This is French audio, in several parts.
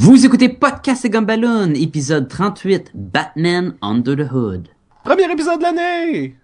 Vous écoutez Podcast et Gumballoon, épisode 38, Batman Under the Hood. Premier épisode de l'année!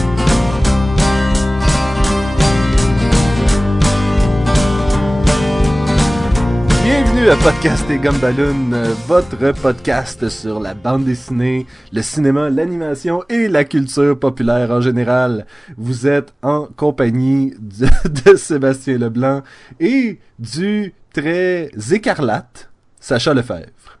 Bienvenue à Podcast et Gumballoon, votre podcast sur la bande dessinée, le cinéma, l'animation et la culture populaire en général. Vous êtes en compagnie de, de Sébastien Leblanc et du très écarlate Sacha Lefebvre.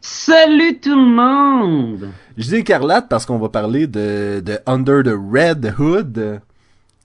Salut tout le monde! Je dis écarlate parce qu'on va parler de, de Under the Red Hood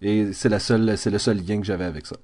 et c'est la seule, c'est le seul lien que j'avais avec ça.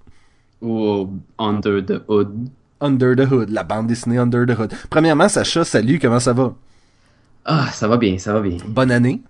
Ou Under the Hood. Under the Hood, la bande dessinée Under the Hood. Premièrement, Sacha, salut, comment ça va? Ah, ça va bien, ça va bien. Bonne année.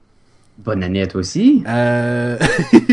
Bonne année à toi aussi. Euh,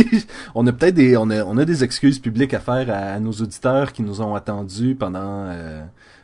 on a peut-être des, on a, on a des excuses publiques à faire à, à nos auditeurs qui nous ont attendus pendant, euh,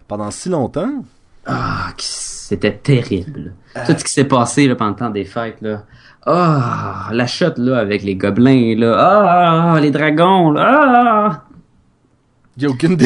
pendant si longtemps. Ah, c'était terrible. Tout ce qui s'est passé là, pendant le temps des fêtes, là. Ah, la shot là avec les gobelins, là. Ah, les dragons, là. Ah. J'ai aucune,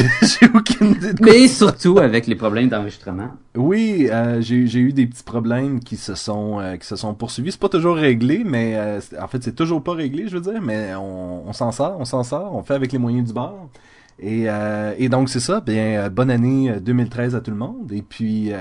aucune idée de quoi. Mais surtout avec les problèmes d'enregistrement. Oui, euh, j'ai, eu des petits problèmes qui se sont, euh, qui se sont poursuivis. C'est pas toujours réglé, mais euh, en fait, c'est toujours pas réglé, je veux dire, mais on, on s'en sort, on s'en sort, on fait avec les moyens du bord. Et, euh, et donc c'est ça, bien bonne année euh, 2013 à tout le monde. Et puis,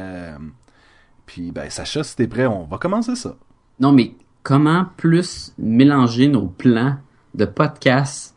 puis ben Sacha, si t'es prêt, on va commencer ça. Non, mais comment plus mélanger nos plans de podcast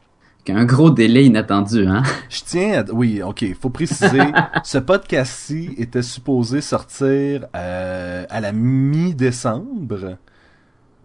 qu'un gros délai inattendu, hein? Je tiens à... Oui, ok, faut préciser, ce podcast-ci était supposé sortir euh, à la mi-décembre,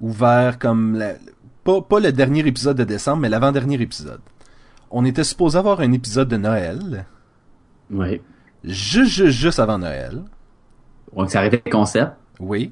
ou vers comme... La... Pas, pas le dernier épisode de décembre, mais l'avant-dernier épisode. On était supposé avoir un épisode de Noël, Oui. juste, juste, juste avant Noël. Donc, ça arrêtait le concept. Oui.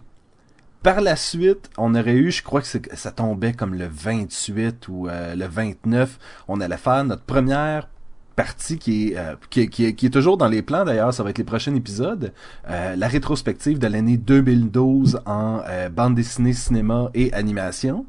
Par la suite, on aurait eu, je crois que ça tombait comme le 28 ou euh, le 29, on allait faire notre première partie qui est, euh, qui, est- toujours dans les plans d'ailleurs, ça va être les prochains épisodes, euh, la rétrospective de l'année 2012 en bande dessinée, cinéma et animation.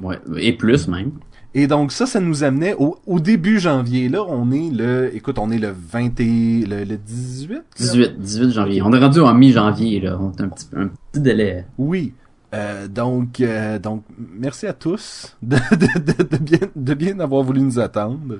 Ouais. Et plus, même. Et donc ça, ça nous amenait au, au début janvier. Là, on est le, écoute, on est le 20 et, le, le 18? là? 18, 18 janvier. On est rendu en mi-janvier, là. On a un petit, un petit délai. Oui. Euh, donc, euh, donc, merci à tous de, de, de, de bien, de bien avoir voulu nous attendre.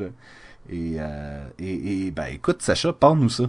Et, euh, et, et ben, écoute, Sacha, parle-nous ça.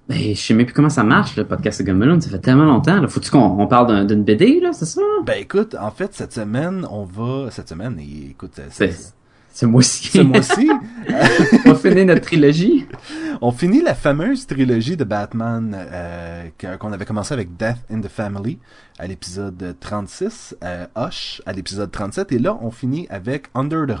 Ben, je sais même plus comment ça marche, le podcast de Gumballoon. Ça fait tellement longtemps. Faut-tu qu'on on parle d'un- d'une BD, là, c'est ça? Ben, écoute, en fait, cette semaine, on va, cette semaine, et écoute, C'est, c'est- c'est moi aussi. ce mois-ci, on va finir notre trilogie. on finit la fameuse trilogie de Batman euh, qu'on avait commencé avec Death in the Family à l'épisode 36, euh, Hush à l'épisode 37, et là, on finit avec Under the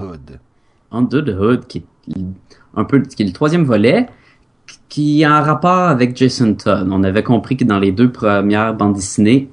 Hood. Under the Hood, qui est un peu, qui est le troisième volet, qui est en rapport avec Jason Todd. On avait compris que dans les deux premières bandes dessinées,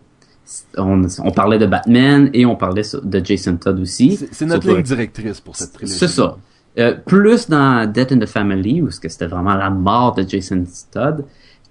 on, on parlait de Batman et on parlait de Jason Todd aussi. C'est notre Surtout ligne directrice pour cette trilogie. C'est ça. Euh, plus dans Death in the Family, où c'était vraiment la mort de Jason Todd,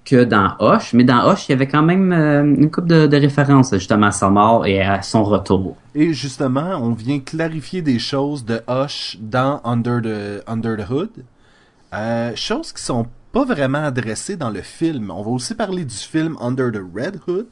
que dans Hush. Mais dans Hush, il y avait quand même euh, une couple de, de références justement à sa mort et à son retour. Et justement, on vient clarifier des choses de Hush dans Under the, Under the Hood. Euh, choses qui sont pas vraiment adressées dans le film. On va aussi parler du film Under the Red Hood,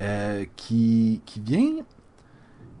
euh, qui, qui vient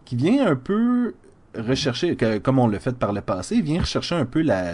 qui vient un peu rechercher, que- comme on l'a fait par le passé, il vient rechercher un peu la,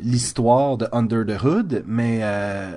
l'histoire de Under the Hood, mais euh,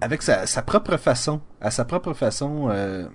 avec sa, sa propre façon, à sa propre façon. euh,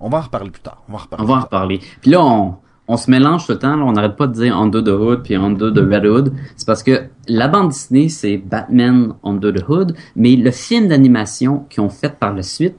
on va en reparler plus tard. On va en reparler. On va en reparler. Puis là, on, on se mélange tout le temps. Là, on n'arrête pas de dire Under the Hood puis Under the Red Hood. C'est parce que la bande Disney, c'est Batman Under the Hood, mais le film d'animation qu'ils ont fait par la suite,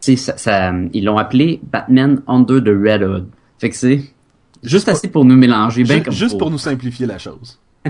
c'est ça, ça- ils l'ont appelé Batman Under the Red Hood. Fait que c'est juste assez pour nous mélanger bien Ju- comme juste pour nous simplifier la chose.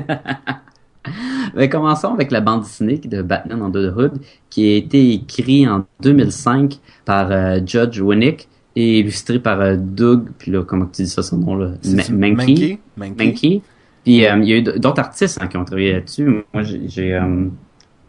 Ben, commençons avec la bande dessinée de Batman Under the Hood, qui a été écrit en 2005 par euh, Judge Winnick et illustré par euh, Doug, puis là, comment tu dis ça son nom là? Mankey? Mankey. Puis euh, il y a eu d'autres artistes hein, qui ont travaillé là-dessus. Moi, j'ai euh,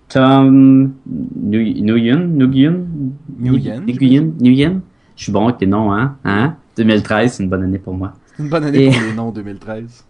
Tom Nguyen, Nguyen, Nguyen, Nguyen, Nguyen? Je suis bon avec les noms, hein? hein? 2013, c'est une bonne année pour moi. C'est une bonne année Et- pour les noms 2013.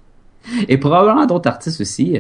Et probablement d'autres artistes aussi.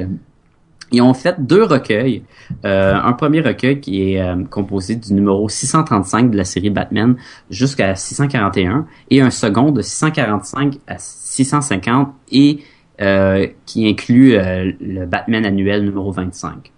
Ils ont fait deux recueils. Euh, un premier recueil qui est euh, composé du numéro 635 de la série Batman jusqu'à 641 et un second de 645 à 650 et euh, qui inclut le Batman annuel numéro 25.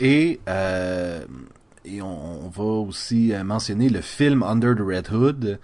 Et, et on, on va aussi mentionner le film Under the Red Hood.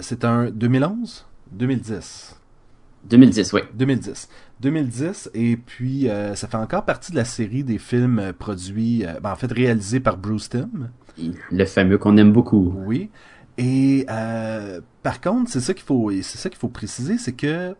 C'est un 2011 2010 2010, oui. 2010. 2010, et puis euh, ça fait encore partie de la série des films euh, produits, euh, ben, en fait réalisés par Bruce Timm. Le fameux qu'on aime beaucoup. Oui. Et euh, par contre, c'est ça qu'il faut, c'est ça qu'il faut préciser, c'est que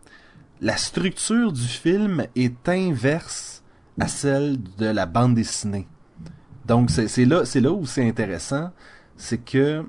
la structure du film est inverse à celle de la bande dessinée. Donc c'est c'est là, c'est là où c'est intéressant, c'est que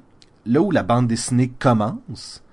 là où la bande dessinée commence,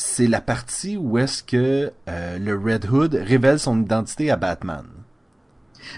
c'est la partie où est-ce que euh, le Red Hood révèle son identité à Batman.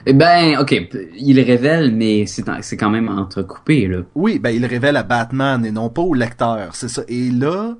Eh ben, ok, il le révèle, mais c'est quand même entrecoupé, là. Oui, ben il le révèle à Batman et non pas au lecteur, c'est ça. Et là,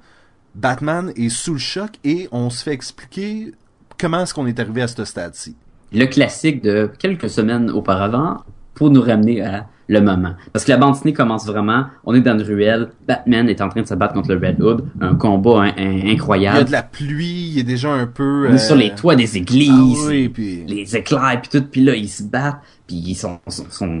Batman est sous le choc et on se fait expliquer comment est-ce qu'on est arrivé à ce stade-ci. le classique de quelques semaines auparavant pour nous ramener à le moment. Parce que la bande dessinée commence vraiment, on est dans une ruelle, Batman est en train de se battre contre le Red Hood, un combat hein, hein, Il y a incroyable. de la pluie, il est déjà un peu... On est euh, sur les toits des ah églises, oui, puis... les éclairs, puis tout, puis là, ils se battent, puis ils sont, sont, sont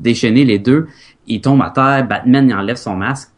déchaînés les deux, ils tombent à terre, Batman il enlève son masque,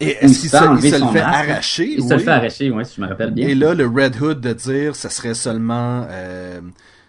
Et est-ce qu'il se il se le fait masque, arracher? il se le oui. fait arracher, ouais, si je me rappelle bien. Et là, le Red Hood de dire, ça serait seulement... euh,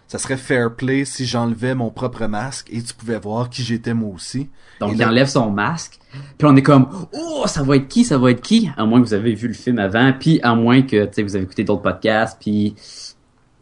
ça serait fair play si j'enlevais mon propre masque et tu pouvais voir qui j'étais moi aussi. Donc Et il là- enlève son masque. Puis on est comme oh ça va être qui ça va être qui? À moins que vous avez vu le film avant puis à moins que tu sais vous avez écouté d'autres podcasts puis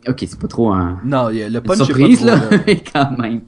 OK, c'est pas trop un Non, il y a- le punch est surprise pas là, trop, là. mais quand même.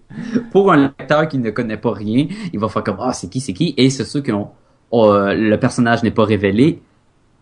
Pour un lecteur qui ne connaît pas rien, il va faire comme ah c'est qui c'est qui? Et c'est sûr que on- on, euh, le personnage n'est pas révélé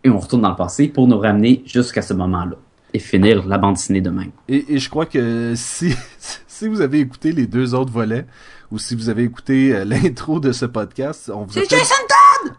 et on retourne dans le passé pour nous ramener jusqu'à ce moment-là et finir la bande dessinée de même. Et, et je crois que si, si vous avez écouté les deux autres volets, ou si vous avez écouté euh, l'intro de ce podcast, on vous a fait-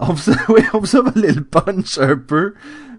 on vous a, oui, on vous a volé le punch un peu,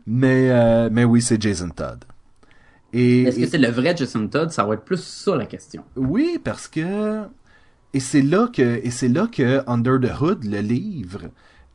mais, euh, mais oui, c'est Jason Todd. Et, Est-ce que c'est le vrai Jason Todd? Ça va être plus ça la question. oui, parce que et c'est là que et c'est là que Under the Hood, le livre,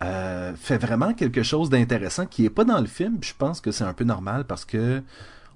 euh, fait vraiment quelque chose d'intéressant qui est pas dans le film. puis Je pense que c'est un peu normal parce que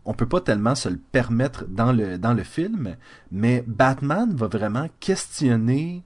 on peut pas tellement se le permettre dans le dans le film, mais Batman va vraiment questionner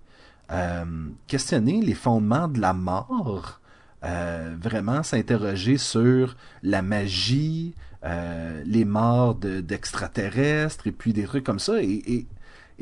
euh, questionner les fondements de la mort, euh, vraiment s'interroger sur la magie, euh, les morts de- d'extraterrestres et puis des trucs comme ça. Et,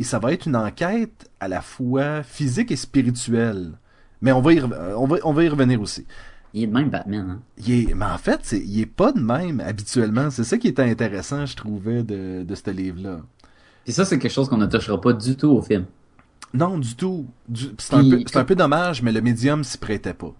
ça va être une enquête à la fois physique et spirituelle. Mais on va on va, on va y revenir aussi. Il est de même Batman hein. Il est, mais en fait, il est pas de même habituellement. C'est ça qui était intéressant, je trouvais, de, de ce livre-là. Puis ça, c'est quelque chose qu'on ne touchera pas du tout au film. Non, du tout. Du- c'est, un peu, c'est un peu dommage, mais le médium s'y prêtait pas.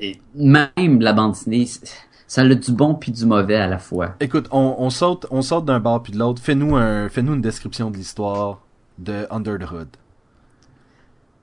Et Même la bande dessinée, ça a du bon puis du mauvais à la fois. Écoute, on, on saute, on saute d'un bord puis de l'autre. Fais-nous un, fais-nous une description de l'histoire de Under the Hood.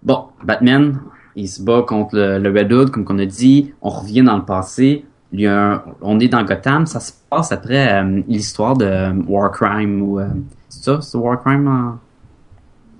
Bon, Batman, il se bat contre le, Red Hood, comme qu'on a dit. On revient dans le passé. Il y a un- on est dans Gotham. Ça se passe après euh, l'histoire de euh, Warcrime ou euh, c'est ça, c'est Warcrime. en-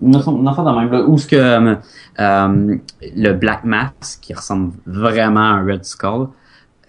Une affaire une affaire de même là, où ce que euh, le Black Mask qui ressemble vraiment à un Red Skull,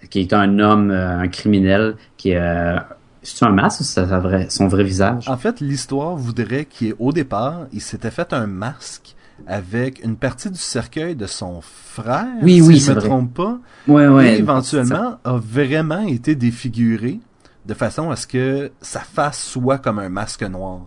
qui est un homme, un criminel, qui est c'est un masque ou c'est son vrai visage? En fait, l'histoire voudrait qu'au départ, il s'était fait un masque avec une partie du cercueil de son frère, Oui, si oui, je c'est me vrai. trompe pas, Ouais, et éventuellement a vraiment été défiguré de façon à ce que sa face soit comme un masque noir.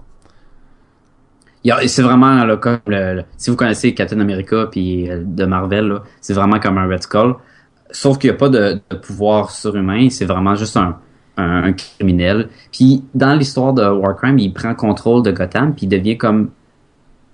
C'est vraiment là, comme le, le- si vous connaissez Captain America puis euh, de Marvel, c'est vraiment comme un Red Skull. Sauf qu'il n'y a pas de, de pouvoir surhumain, c'est vraiment juste un, un, un criminel. Puis dans l'histoire de Warcrime, il prend contrôle de Gotham puis il devient comme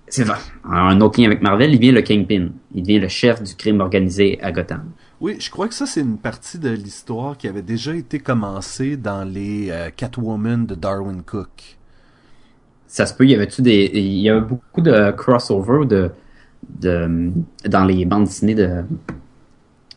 c'est vrai, un autre lien avec Marvel, il devient le Kingpin. Il devient le chef du crime organisé à Gotham. Oui, je crois que ça, c'est une partie de l'histoire qui avait déjà été commencée dans les euh, Catwoman de Darwin Cook. Ça se peut, il y avait-tu des. Il y avait beaucoup de crossover de, de dans les bandes dessinées de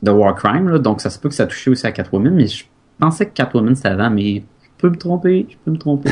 de War Crime, là, donc ça se peut que ça touchait aussi à Catwoman, mais je pensais que Catwoman c'était avant, mais je peux me tromper, je peux me tromper.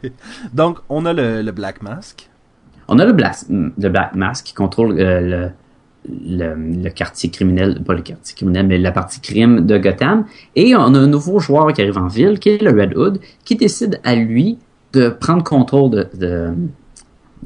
Donc, on a le, le Black Mask. On a le Black, Mask qui contrôle euh, le, quartier criminel, pas le quartier criminel, mais la partie crime de Gotham. Et on a un nouveau joueur qui arrive en ville, qui est le Red Hood, qui décide à lui de prendre contrôle de,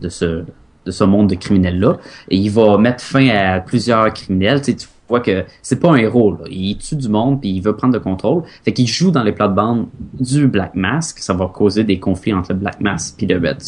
ce de ce monde de criminels-là. Et il va mettre fin à plusieurs criminels. Tu, sais, vois que c'est pas un héros. Là. Il tue du monde puis il veut prendre le contrôle. Fait qu'il joue dans les plates-bandes du Black Mask. Ça va causer des conflits entre le Black Mask puis le Red,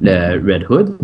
le Red Hood.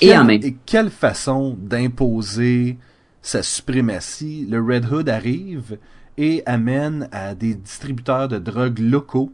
Et, en même... et quelle façon d'imposer sa suprématie? Le Red Hood arrive et amène à des distributeurs de drogue locaux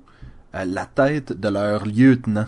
à la tête de leur lieutenant.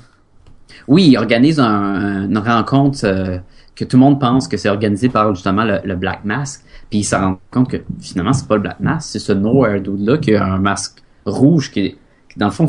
Oui, il organise un, une rencontre euh, que tout le monde pense que c'est organisé par justement le, le, Black Mask. Puis il se rend compte que finalement c'est pas le Black Mask, c'est ce Nowhere Dude là qui a un masque rouge qui, qui dans le fond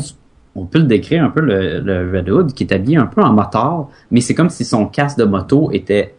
on peut le décrire un peu le, le, Red Hood qui est habillé un peu en moteur, mais c'est comme si son casque de moto était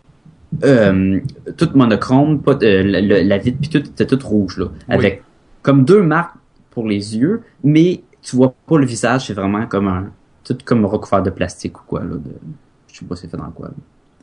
euh, tout monochrome, pas euh, la, la vitre puis tout était tout rouge là, avec comme deux marques pour les yeux, mais tu vois pas le visage, c'est vraiment comme un tout comme recouvert de plastique ou quoi. Là, de, je sais pas c'est fait dans quoi. Là.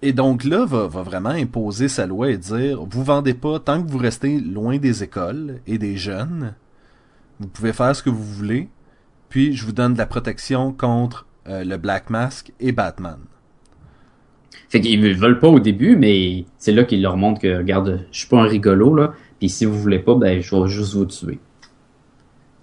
Et donc là, va, va vraiment imposer sa loi et dire, vous vendez pas tant que vous restez loin des écoles et des jeunes. Vous pouvez faire ce que vous voulez. Puis je vous donne de la protection contre euh, le Black Mask et Batman. Fait qu'ils veulent pas au début, mais c'est là qu'ils leur montrent que, regarde, je suis pas un rigolo, là. Puis si vous voulez pas, ben je vais juste vous tuer.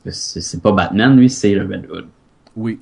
C'est pas Batman, lui, c'est le Red Hood. Oui.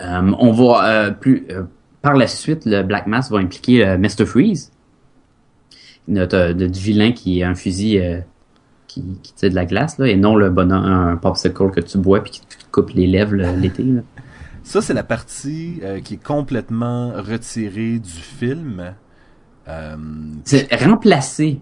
Euh, on va euh, plus euh, par la suite, le Black Mass va impliquer euh, Mr. Freeze, notre, notre vilain qui est un fusil qui, qui tire de la glace là, et non le bonhomme un popsicle que tu bois puis qui te coupe les lèvres l'été. Ça c'est la partie qui est complètement retirée du film. C'est remplacé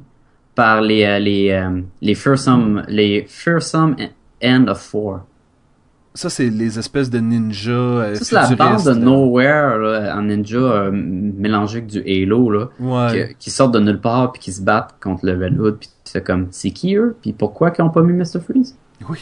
par les les les fearsome les fearsome end of four. Ça, c'est les espèces de ninjas. Euh, ça, c'est la base de là. Nowhere, là, en ninja euh, mélangé avec du Halo, là. Ouais. Qui, qui, sortent de nulle part puis qui se battent contre le Red Hood. Puis c'est comme, c'est qui eux? Puis pourquoi qu'ils ont pas mis Mr. Freeze? Oui.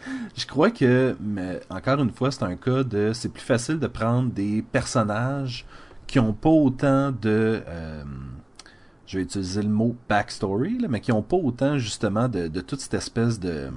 Je crois que, mais encore une fois, c'est un cas de. C'est plus facile de prendre des personnages qui ont pas autant de. Euh, je vais utiliser le mot backstory, là, mais qui ont pas autant justement de, de toute cette espèce de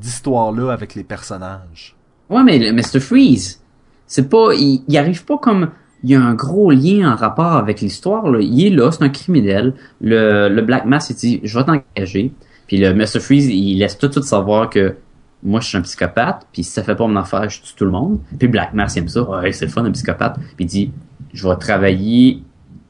d'histoire-là avec les personnages. Ouais, mais le Mr. Freeze, c'est pas, il, il, arrive pas comme, il y a un gros lien en rapport avec l'histoire, là. Il est là, c'est un criminel. Le, le Black Mass, il dit, je vais t'engager. Puis le Mr. Freeze, il laisse tout de suite savoir que moi, je suis un psychopathe, puis si ça fait pas mon affaire, je tue tout le monde. Puis Black Mass, il aime ça. Ouais, c'est le fun, un psychopathe. Puis il dit, je vais travailler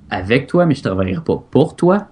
avec toi, mais je travaillerai pas pour toi.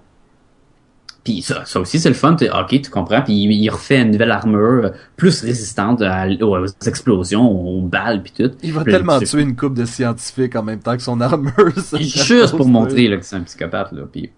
Puis ça, ça aussi c'est le fun, ok, tu comprends. Puis il, il, refait une nouvelle armure plus résistante à, aux explosions, aux balles, puis tout. Il va puis tellement tuer une coupe de scientifiques en même temps que son armure. Juste pour montrer là, que c'est un psychopathe là. Puis...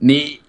Mais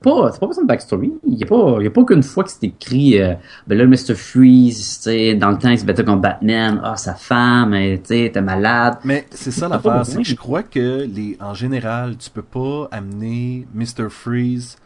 pas, c'est pas de backstory. Il y a pas, il y a pas qu'une fois que c'est écrit, euh, ben là, Mr. Freeze, tu sais, dans le temps, il se battait contre Batman, ah, sa femme, tu sais, t'es malade. Mais c'est ça l'affaire, c'est que je crois que les, en général, tu peux pas amener Mr. Freeze,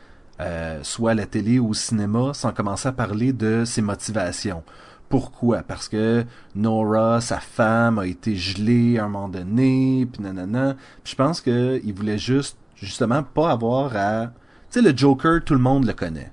euh, soit à la télé ou au cinéma, sans commencer à parler de ses motivations. Pourquoi? Parce que Nora, sa femme, a été gelée à un moment donné, puis nanana. Puis je pense que il voulait juste, justement, pas avoir à tu sais, le Joker, tout le monde le connaît.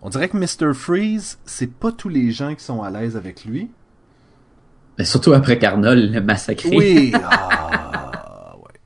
On dirait que Mr. Freeze, c'est pas tous les gens qui sont à l'aise avec lui. Mais surtout après Carnol, le massacré. Oui, ah, ouais.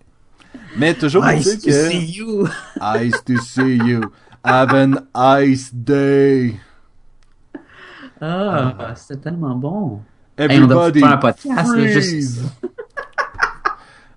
Mais toujours nice to que... see you. Nice to see you. Have an ice day. Ah, ah. c'était tellement bon. Everybody hey, on doit faire un podcast, là, juste...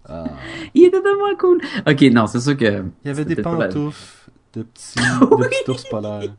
ah. Il était tellement cool. Ok, non, c'est sûr que... Il y avait des pantoufles de petits, de petits ours polaires.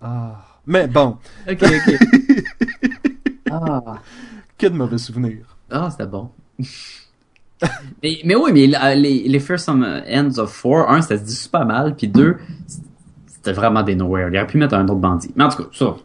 Ah. Mais bon. Ok, ok. ah. Que de mauvais souvenirs. Ah, c'était bon. mais, mais oui, mais les, les First Ends of Four, un, ça se dit super mal, puis deux, c'était vraiment des nowhere. Il aurait pu mettre un autre bandit. Mais en tout cas, ça,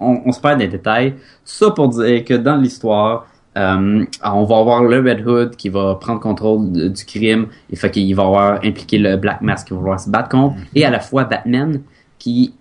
on, on se perd des détails. Ça pour dire que dans l'histoire, euh, on va avoir le Red Hood qui va prendre contrôle de- du crime, et fait qu'il va avoir impliqué le Black Mask qui va vouloir se battre contre, et à la fois Batman qui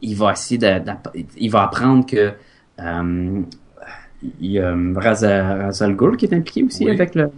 il va essayer de, il va apprendre que euh, il y a euh, Ra's al Ra's al Ghul qui est impliqué aussi Oui. avec le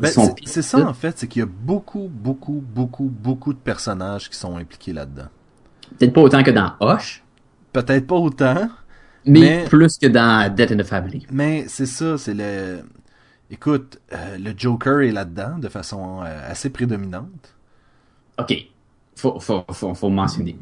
Ben, c'est- ça en fait, c'est qu'il y a beaucoup, beaucoup, beaucoup, beaucoup de personnages qui sont impliqués là-dedans. Peut-être pas autant que dans Hush, Peut-être pas autant, mais, Mais- plus que dans Death in the Family. mais c'est ça, c'est le. Écoute, euh, le Joker est là-dedans de façon euh, assez prédominante. Ok, faut, faut, faut, faut mentionner.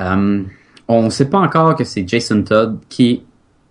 Euh, on sait pas encore que c'est Jason Todd qui est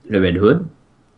le Red Hood,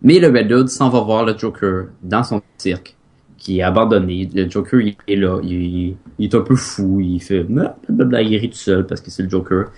mais le Red Hood s'en va voir le Joker dans son cirque, qui est abandonné. Le Joker il est là, il, il est un peu fou, il fait blablabla, il rit tout seul parce que c'est le Joker.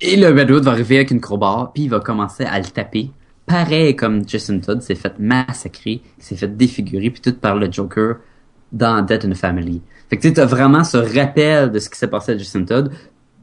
Et le Red Hood va arriver avec une crowbar, puis il va commencer à le taper. Pareil comme Jason Todd s'est fait massacrer, s'est fait défigurer, puis tout par le Joker dans Death in the Family. Fait que tu sais, t'as vraiment ce rappel de ce qui s'est passé à Jason Todd.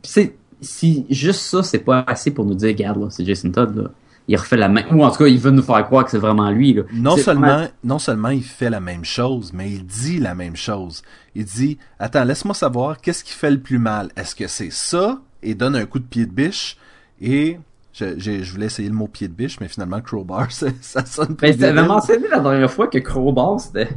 C'est si juste ça, c'est pas assez pour nous dire, regarde, là, c'est Jason Todd, là. Il refait la même, ou en tout cas, il veut nous faire croire que c'est vraiment lui, là. Non seulement, vraiment- non seulement il fait la même chose, mais il dit la même chose. Il dit, attends, laisse-moi savoir qu'est-ce qui fait le plus mal? Est-ce que c'est ça? Et donne un coup de pied de biche. Et je, je voulais essayer le mot pied de biche, mais finalement crowbar, ça, ça sonne plus Ben, t'avais mentionné la dernière fois que Crowbar, c'était,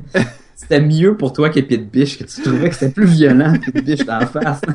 c'était mieux pour toi que Pied de Biche, que tu trouvais que c'était plus violent que Pied de Biche dans la face.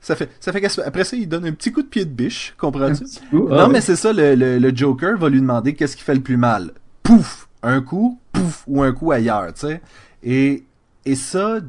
Ça fait, ça fait qu'après ça, il donne un petit coup de pied de biche, comprends-tu? Non, ah, mais c'est ça, le, le, le Joker va lui demander qu'est-ce qui fait le plus mal. Pouf! Un coup, pouf! Ou un coup ailleurs, tu sais. Et, et ça,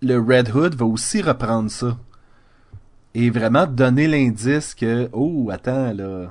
le Red Hood va aussi reprendre ça. Et vraiment donner l'indice que, oh, attends, là.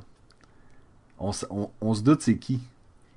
On, s- on, on se doute c'est qui.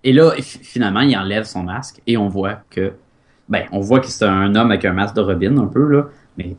Et là, finalement, il enlève son masque et on voit que, ben, on voit que c'est un homme avec un masque de Robin, un peu, là. Mais,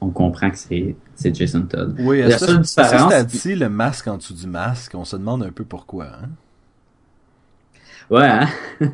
on comprend que c'est, c'est Jason Todd. Oui, La seule ce différence, stade-ci, le masque en dessous du masque, on se demande un peu pourquoi. Hein? Ouais, hein?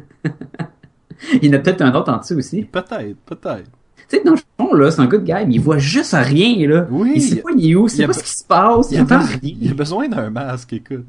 il y en a peut-être un autre en dessous aussi. Peut-être, peut-être. Tu sais, dans le fond, là, c'est un good guy, mais il voit juste rien, là. Oui, Il sait pas il est où, il sait pas ce qui se passe, il, Il entend besoin- rien. il a besoin d'un masque, écoute.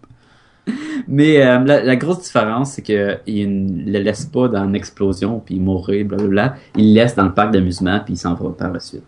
Mais euh, la, la grosse différence, c'est que il ne le laisse pas dans une explosion, puis mourir, blablabla. Il le laisse dans le parc d'amusement, puis il s'en va par la suite.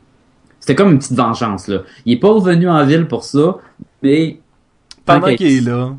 C'était comme une petite vengeance, là. Il est pas revenu en ville pour ça, mais... Pendant qu'il est là,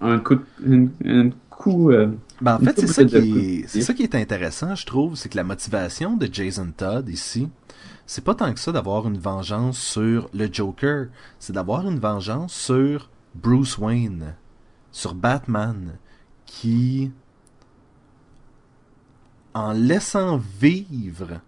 Un coup... de- euh, Ben, en fait, c'est ça, qui est, c'est ça qui est intéressant, je trouve, c'est que la motivation de Jason Todd ici, c'est pas tant que ça d'avoir une vengeance sur le Joker, c'est d'avoir une vengeance sur Bruce Wayne, sur Batman, qui, en laissant vivre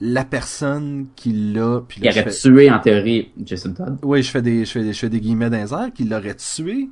la personne qui l'a, puis il là, je aurait fais- tué, en théorie, Jason Todd. oui, je fais des, je fais des, je fais des guillemets dans les airs, qu'il l'aurait tué.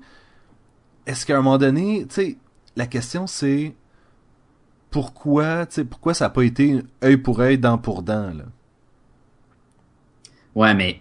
Est-ce qu'à un moment donné, tu sais, la question c'est pourquoi, tu sais, pourquoi ça n'a pas été œil pour œil, dent pour dent, là? Ouais, mais...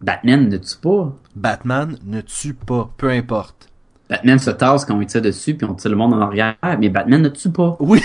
Batman ne tue pas. Batman ne tue pas, peu importe. Batman se tasse quand on tire dessus, puis on tire le monde en arrière, mais Batman ne tue pas. Oui.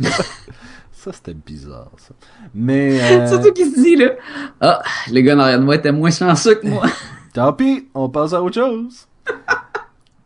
ça c'était bizarre, ça. Mais euh, Surtout qu'il se dit, là, ah, le gars en arrière de moi était moins chanceux que moi. tant pis, on passe à autre chose.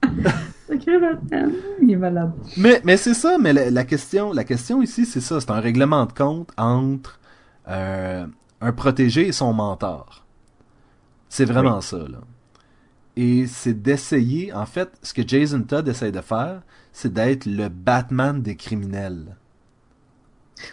Sacré Batman, il est malade. Mais, mais c'est ça, mais la, la question, la question ici, c'est ça, c'est un règlement de compte entre euh, un protégé et son mentor. C'est vraiment ça, là. Et c'est d'essayer, en fait, ce que Jason Todd essaie de faire, c'est d'être le Batman des criminels.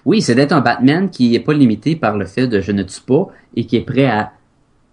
Oui, c'est d'être un Batman qui est pas limité par le fait de je ne tue pas et qui est prêt à.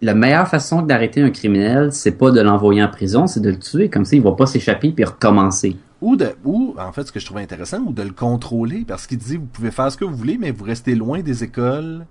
La meilleure façon d'arrêter un criminel, c'est pas de l'envoyer en prison, c'est de le tuer. Comme ça, il va pas s'échapper puis recommencer. Ou de, ou, en fait, ce que je trouve intéressant, ou de le contrôler, parce qu'il dit, vous pouvez faire ce que vous voulez, mais vous restez loin des écoles.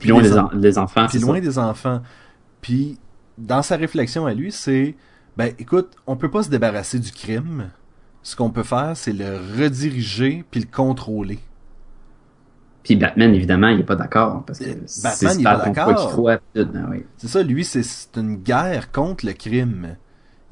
Puis loin des des, en- en- des enfants, puis loin ça. des enfants. Puis dans sa réflexion à lui, c'est ben écoute, on peut pas se débarrasser du crime. Ce qu'on peut faire, c'est le rediriger puis le contrôler. Puis Batman, évidemment, il est pas d'accord parce que Batman, c'est par pas croit. Ah oui. C'est ça, lui, c'est- une guerre contre le crime.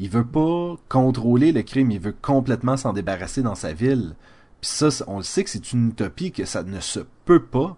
Il veut pas contrôler le crime, il veut complètement s'en débarrasser dans sa ville. Puis ça, on le sait que c'est une utopie, que ça ne se peut pas.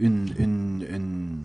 Une, une, une,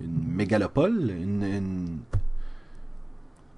une mégalopole, une, une, Je- je- je- j'utilise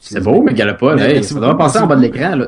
C'est beau. Mais Hey, merci ça beaucoup, doit passer en bas de l'écran. là.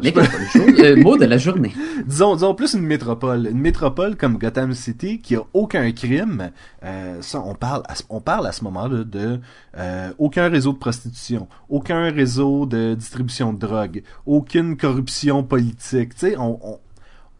Chose- euh, mot de la journée. disons, disons plus une métropole. Une métropole comme Gotham City qui a aucun crime. Euh, ça, on parle, à, ce- on parle à ce moment-là de euh, aucun réseau de prostitution, aucun réseau de distribution de drogue, aucune corruption politique. Tu sais, on, on,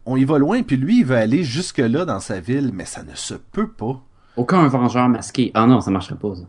on y va loin. Puis lui, il veut aller jusque là dans sa ville, mais ça ne se peut pas. Aucun vengeur masqué. Ah non, ça marcherait pas, ça.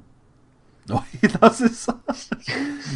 Oui, non, c'est ça.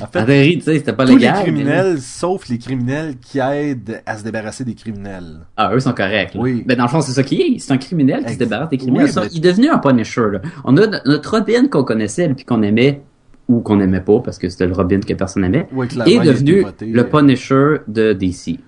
En fait, théorie, tu sais, c'était pas tous légal. les mais- criminels, sauf les criminels qui aident à se débarrasser des criminels. Ah, eux sont corrects. là. Oui. Ben, dans le fond, c'est ça qui est. C'est un criminel qui Ex- se débarrasse des criminels. Oui, Ça, Il est devenu un Punisher. Là. On a notre Robin qu'on connaissait puis qu'on aimait ou qu'on aimait pas parce que c'était le Robin que personne aimait. Oui, est devenu voté, le euh, Punisher de DC.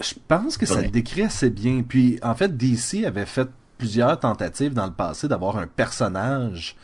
Je pense que ça le décrit assez bien. Puis, en fait, DC avait fait plusieurs tentatives dans le passé d'avoir un personnage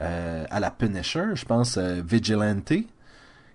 euh, à la Punisher. Je pense euh, Vigilante,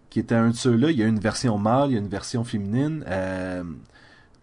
qui était un de ceux-là. Il y a une version mâle, il y a une version féminine. Euh,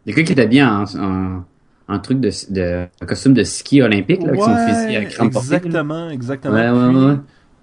Il y a quelqu'un qui était bien en, en, en truc de, de costume de ski olympique là, avec son fusil à exactement, exactement. Ouais, ouais, Puis, ouais.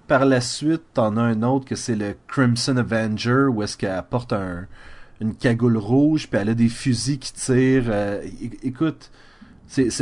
par la suite, t'en as un autre que c'est le Crimson Avenger, où est-ce qu'elle porte un, une cagoule rouge, puis elle a des fusils qui tirent. euh,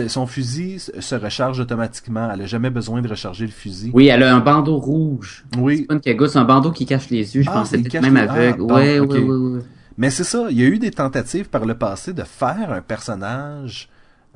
son fusil se recharge automatiquement. Elle a jamais besoin de recharger le fusil. Oui, elle a un bandeau rouge. Oui. C'est pas une cagoule, c'est un bandeau qui cache les yeux. Je Ah, pense que il c'est cache peut-être même les- aveugle. ah, ouais, ok. ouais, ouais, ouais. Mais c'est ça, il y a eu des tentatives par le passé de faire un personnage,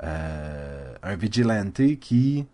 euh, un vigilante qui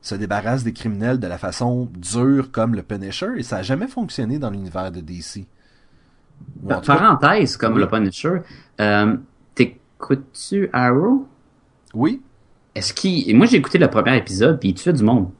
se débarrasse des criminels de la façon dure comme le Punisher, et ça a jamais fonctionné dans l'univers de DC. Cas- Parenthèse, comme Oui. le Punisher, euh, t'écoutes-tu Arrow? oui, Est-ce qu'il... Moi, j'ai écouté le premier épisode, puis il tuait du monde.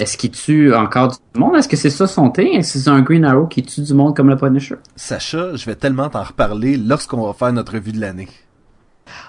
Est-ce qu'il tue encore du monde? Est-ce que c'est ça son thing? Est-ce que c'est un Green Arrow qui tue du monde comme le Punisher? Sacha, je vais tellement t'en reparler lorsqu'on va faire notre revue de l'année.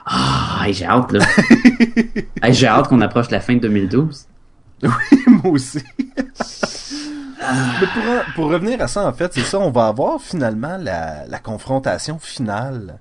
Ah, j'ai hâte, là. Hey, j'ai hâte qu'on approche la fin de 2012. Moi aussi. Mais pour, pour revenir à ça, en fait, c'est ça, on va avoir finalement la, la confrontation finale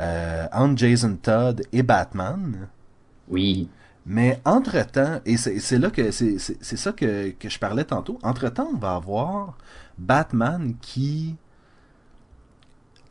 euh, entre Jason Todd et Batman. Oui. Mais entre-temps, et c'est là que c'est ça que, que je parlais tantôt, entre-temps, on va avoir Batman qui...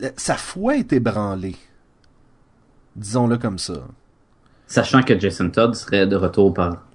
euh, Sa foi est ébranlée. Disons-le comme ça. Sachant que Jason Todd serait de retour par...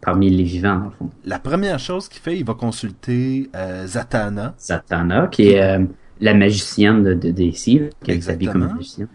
parmi les vivants, le fond. La première chose qu'il fait, il va consulter euh, Zatanna. Zatanna, qui est euh, la magicienne de, de DC, qui s'habille comme Exactement. une magicienne.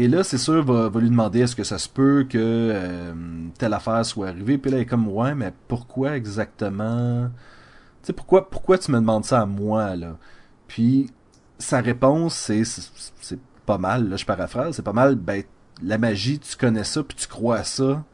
Et là, c'est sûr, va, va lui demander est-ce que ça se peut que euh, telle affaire soit arrivée? Puis là, il est comme ouais, mais pourquoi exactement? Tu sais, pourquoi, pourquoi tu me demandes ça à moi là? Puis sa réponse, c'est c'est- pas mal. Là, je paraphrase, c'est pas mal. Ben, la magie, tu connais ça, puis tu crois à ça.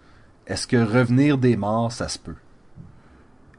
Est-ce que revenir des morts, ça se peut?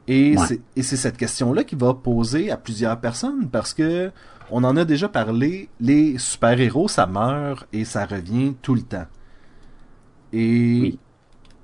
Et Ouais. c'est et c'est cette question-là qui va poser à plusieurs personnes parce que on en a déjà parlé, les super-héros, ça meurt et ça revient tout le temps. Et Oui.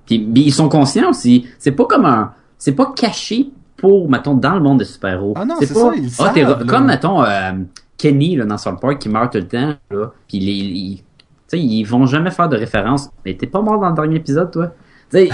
Puis, puis ils sont conscients aussi. C'est pas comme un... C'est pas caché pour, mettons, dans le monde des super-héros. Ah non, c'est pas... ça, ils Ah, savent. Comme, mettons, euh, Kenny, là, dans South Park, qui meurt tout le temps, là. Puis les... ils- tu sais, ils vont jamais faire de référence. Mais t'es pas mort dans le dernier épisode, toi?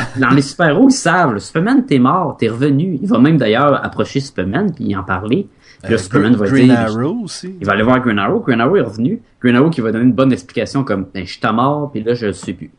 Dans les super-héros, ils savent, là, Superman, t'es mort, t'es revenu. Il va même d'ailleurs approcher Superman puis en parler. Là, Superman va Green dire... Arrow aussi. Il va aller voir Green Arrow. Green Arrow est revenu. Green Arrow qui va donner une bonne explication comme ben, je suis mort puis là je le sais plus.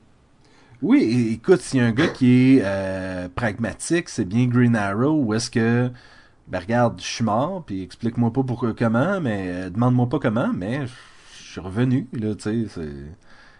Oui, écoute, s'il y a un gars qui est euh, pragmatique, c'est bien Green Arrow, ou est-ce que, ben regarde, je suis mort, puis explique-moi pas pourquoi, comment, mais euh, demande-moi pas comment, mais je suis revenu, là, tu sais.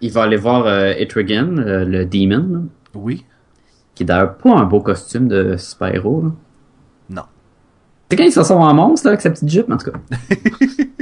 Il va aller voir euh, Etrigan, euh, le Demon, là, Oui, qui est d'ailleurs pas un beau costume de super-héros. C'est quand il se ressemble en monstre là, avec sa petite jupe, en tout cas.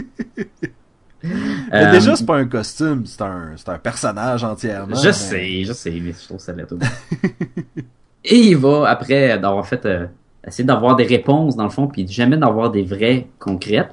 Mais déjà, c'est pas un costume, c'est un, c'est un personnage entièrement. Je mais- sais, je sais, mais je trouve ça laid. Et il va, après d'avoir fait, euh, essayer d'avoir des réponses dans le fond, puis jamais d'avoir des vraies concrètes,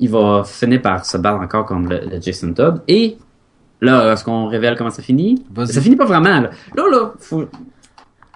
il va finir par se battre encore comme le, le Jason Todd. Et là, est-ce qu'on révèle comment ça finit? Ça finit pas vraiment. Là, là, là, faut...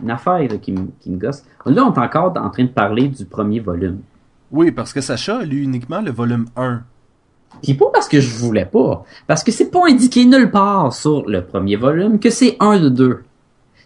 une affaire là, qui, me, qui me gosse. Là, on est encore en train de parler du premier volume. Oui, parce que Sacha a lu uniquement le volume 1. Puis pas parce que je voulais pas, parce que c'est pas indiqué nulle part sur le premier volume que c'est un de deux.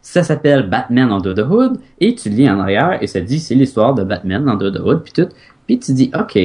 Ça s'appelle Batman Under the Hood et tu lis en arrière et ça dit c'est l'histoire de Batman Under the Hood puis tout. Puis tu dis OK.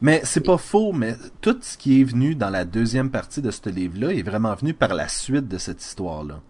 Mais c'est pas faux, mais tout ce qui est venu dans la deuxième partie de ce livre-là est vraiment venu par la suite de cette histoire-là.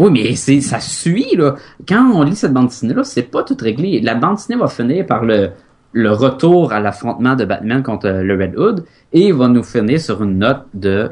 Oui, mais c'est ça suit là. Quand on lit cette bande dessinée là, c'est pas tout réglé. La bande dessinée va finir par le le retour à l'affrontement de Batman contre le Red Hood et il va nous finir sur une note de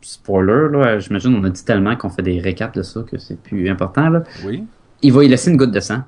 spoiler là. J'imagine on a dit tellement qu'on fait des récaps de ça que c'est plus important là. Oui. Il va y laisser une goutte de sang.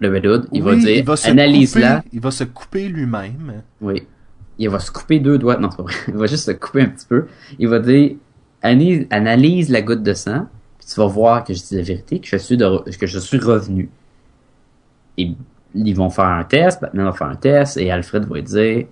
Le Red Hood, il va dire se analyse-la. Il va se couper lui-même. Oui. Il va se couper deux doigts. Non, c'est pas vrai. Il va juste se couper un petit peu. Il va dire, analyse, analyse la goutte de sang, puis tu vas voir que je dis la vérité, que je suis, de, re- que je suis revenu. Et ils vont faire un test, Batman va faire un test, et Alfred va dire,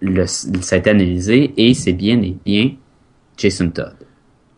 le, ça a été analysé, et c'est bien et bien Jason Todd.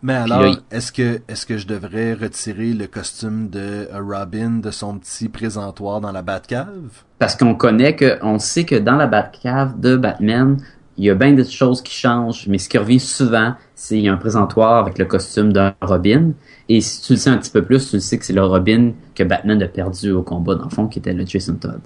Mais alors, est-ce que est-ce que je devrais retirer le costume de Robin de son petit présentoir dans la Batcave? Parce qu'on connaît que, on sait que dans la Batcave de Batman, il y a bien des choses qui changent, mais ce qui revient souvent, c'est un présentoir avec le costume d'un Robin. Et si tu le sais un petit peu plus, tu le sais que c'est le Robin que Batman a perdu au combat, dans le fond, qui était le Jason Todd.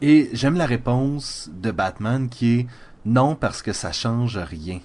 Et j'aime la réponse de Batman qui est non parce que ça change rien.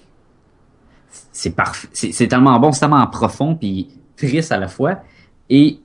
C'est parfait. C'est c'est tellement bon, c'est tellement profond, puis triste à la fois. Et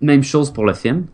même chose pour le film.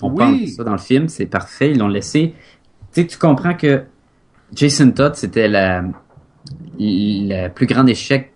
On Oui. parle de ça dans le film, c'est parfait. Ils l'ont laissé. Tu sais, tu comprends que Jason Todd, c'était le plus grand échec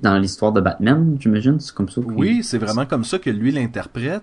dans l'histoire de Batman, j'imagine. C'est comme ça. que- Oui, c'est vraiment comme ça que lui l'interprète.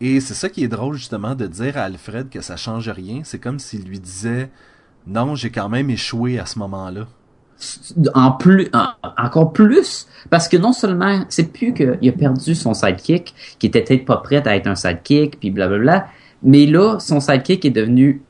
Et c'est ça qui est drôle justement de dire à Alfred que ça change rien. C'est comme s'il lui disait non, j'ai quand même échoué à ce moment-là. En plus, en- encore plus, parce que non seulement, c'est plus qu'il a perdu son sidekick, qui était peut-être pas prêt à être un sidekick, puis blablabla, mais là, son sidekick est devenu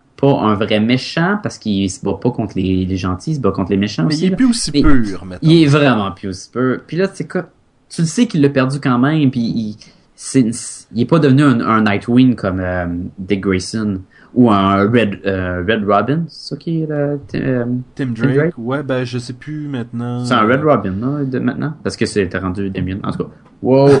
pas un vrai méchant, parce qu'il se bat pas contre les, les gentils, il se bat contre les méchants Mais aussi. il est là. plus aussi Mais pur, maintenant. Il est vraiment plus aussi peu. Puis là, c'est quoi? Tu le sais qu'il l'a perdu quand même, puis il, c'est, il est pas devenu un, un Nightwing comme euh, Dick Grayson ou un Red, euh, Red Robin, c'est ça qui est le, euh, Tim Drake, Drake? ouais, ben je sais plus maintenant. c'est un Red Robin, là, de maintenant? Parce que c'était rendu Damien. En tout cas. Wow!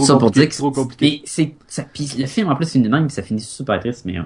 Ça pour dire que trop compliqué. Et c'est, ça, le film, en plus, finit même, puis ça finit super triste, mais, euh,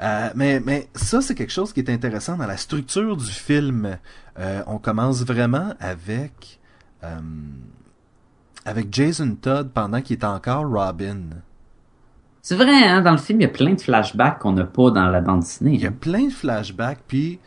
Euh, mais, mais ça, c'est quelque chose qui est intéressant dans la structure du film. Euh, on commence vraiment avec euh, avec Jason Todd pendant qu'il est encore Robin. c'est vrai, hein, dans le film, il y a plein de flashbacks qu'on n'a pas dans la bande dessinée. Il y a plein de flashbacks, puis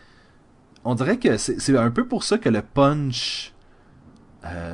on dirait que c'est un peu pour ça que le punch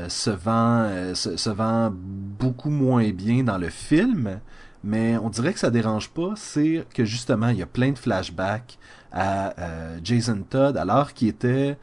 se vend se, se vend beaucoup moins bien dans le film. Mais on dirait que ça dérange pas, c'est que justement il y a plein de flashbacks à euh, Jason Todd alors qu'il était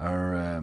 un euh,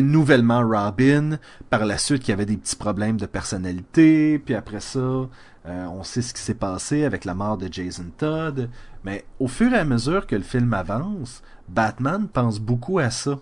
nouvellement Robin, par la suite qu'il y avait des petits problèmes de personnalité, puis après ça, euh, on sait ce qui s'est passé avec la mort de Jason Todd, mais au fur et à mesure que le film avance, Batman pense beaucoup à ça.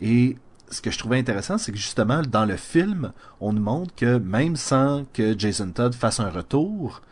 Et ce que je trouvais intéressant, c'est que justement, dans le film, on nous montre que même sans que Jason Todd fasse un retour,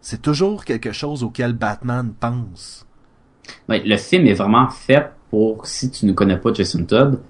c'est toujours quelque chose auquel Batman pense. Le film est vraiment fait pour, si tu ne connais pas Jason Todd,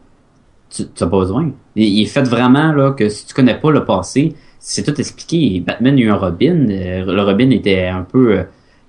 tu n'as pas besoin. Il, est fait vraiment là que si tu connais pas le passé, c'est tout expliqué. Batman a eu un Robin. euh, le Robin était un peu...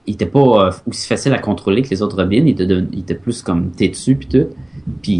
il était pas euh, aussi facile à contrôler que les autres Robins. Il était, de- il était plus comme têtu puis tout. Puis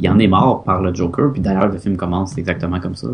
il en est mort par le Joker. Puis d'ailleurs, le film commence exactement comme ça.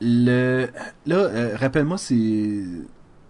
Le là, euh, rappelle-moi, c'est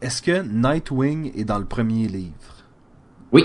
est-ce que Nightwing est dans le premier livre? Oui,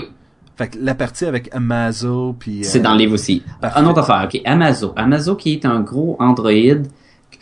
Fait que la partie avec Amazo puis euh, c'est dans le livre aussi. parfait. Un autre affaire, ok. Amazo. Amazo qui est un gros androïde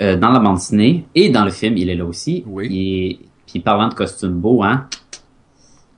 euh, dans la bande dessinée et dans le film, il est là aussi. Oui. Il est... Puis parlant de costume beau, hein.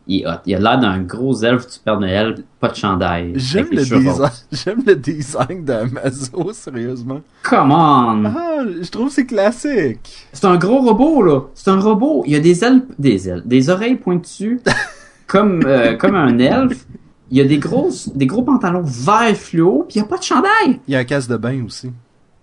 Il, est hot. il a l'air d'un gros elfe du Père Noël, pas de chandail. J'aime le design, j'aime le design d'Amazo, sérieusement. Come on! Ah, je trouve que c'est classique. C'est un gros robot, là. C'est un robot. Il y a des ailes, des ailes, des oreilles pointues, comme, euh, comme un elfe. Il y a des grosses, des gros pantalons vert fluo, puis il y a pas de chandail. Il y a un casse de bain aussi.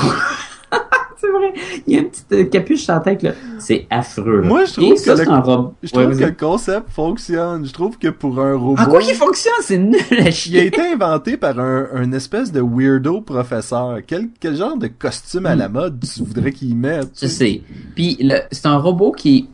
C'est vrai. Il y a une petite euh, capuche sur la tête, là. C'est affreux. là. Moi, je trouve Et que ça, le- un. Je Ouais, trouve que le concept fonctionne. Je trouve que pour un robot, En quoi il fonctionne? C'est nul à il a chier. été inventé par un, un espèce de weirdo professeur. Quel, quel genre de costume à la mode tu voudrais qu'il mette? Je sais. Puis le- c'est un robot qui...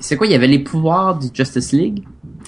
C'est quoi? Il y avait les pouvoirs du Justice League?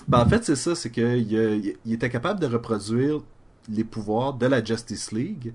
Ben, en fait, c'est ça, c'est qu'il il était capable de reproduire les pouvoirs de la Justice League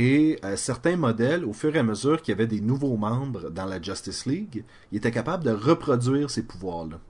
et euh, certains modèles, au fur et à mesure qu'il y avait des nouveaux membres dans la Justice League, il était capable de reproduire ces pouvoirs-là.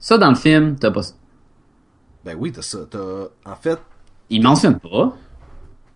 Ça, dans le film, t'as pas ça. Ben oui, t'as ça. T'as... En fait, Il mentionne pas.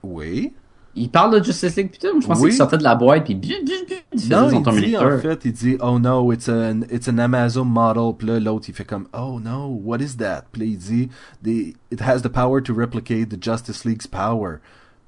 oui. Il parle de Justice League putain, je pensais Oui. qu'il sortait de la boîte puis Non, il dit en fait, il dit oh no, it's an it's an Amazon model. Puis là, l'autre il fait comme oh no, what is that? Puis là, il dit the, it has the power to replicate the Justice League's power.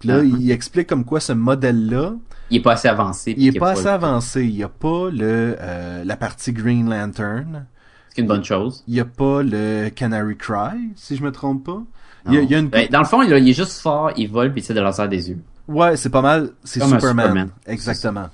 Puis là, Uh-huh. il explique comme quoi ce modèle-là, Il est pas assez avancé. il est pas assez avancé. Il y a pas le euh, la partie Green Lantern. C'est une bonne chose. Il y a pas le Canary Cry, si je me trompe pas. Il y, a, Non. il y a une Ben, dans le fond, il, il est juste fort, il vole puis il essaie de lancer des yeux. ouais, c'est pas mal, c'est Superman. Superman. Exactement.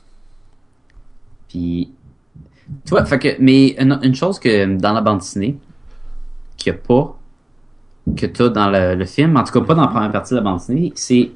Puis, tu vois, fait que, mais une, une chose que dans la bande dessinée, qu'il n'y a pas, que tu as dans le, le film, en tout cas pas dans la première partie de la bande dessinée, c'est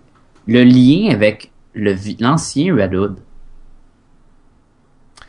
le lien avec l'ancien Red Hood.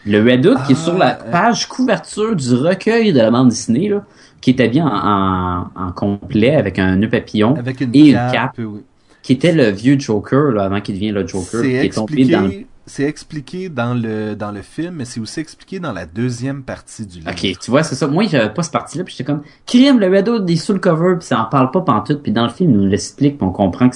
Le Red Hood qui est Ah, sur la euh. page couverture du recueil de la bande dessinée, là, qui est habillé en, en, en complet avec un nœud papillon Avec une et une cape, cape, oui. qui était le vieux Joker là, avant qu'il devienne le Joker, qui est tombé dans le c'est expliqué dans le dans le film, mais c'est aussi expliqué dans la deuxième partie du livre. Ok, tu vois, c'est ça. Moi, j'avais pas cette partie-là, puis j'étais comme, crime, le Red Hood est sous le cover, puis ça en parle pas pantoute, puis dans le film, il nous l'explique, puis on comprend que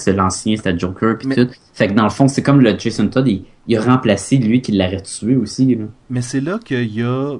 c'est l'ancien, c'était Joker, puis Mais- tout. Fait que dans le fond, c'est comme le Jason Todd, il, il a remplacé lui qui l'aurait tué aussi, là. Mais c'est là qu'il y a,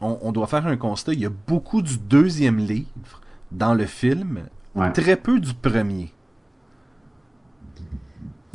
on, on doit faire un constat. Il y a beaucoup du deuxième livre dans le film, Ouais. très peu du premier.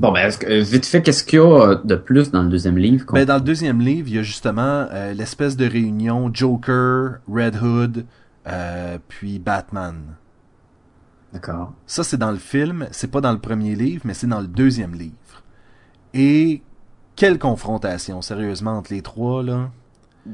Bon, ben, euh, vite fait, qu'est-ce qu'il y a euh, de plus dans le deuxième livre? Ben, dans le deuxième livre, il y a justement euh, l'espèce de réunion Joker, Red Hood, euh, puis Batman. D'accord. Ça, c'est dans le film. C'est pas dans le premier livre, mais c'est dans le deuxième livre. Et quelle confrontation, sérieusement, entre les trois, là?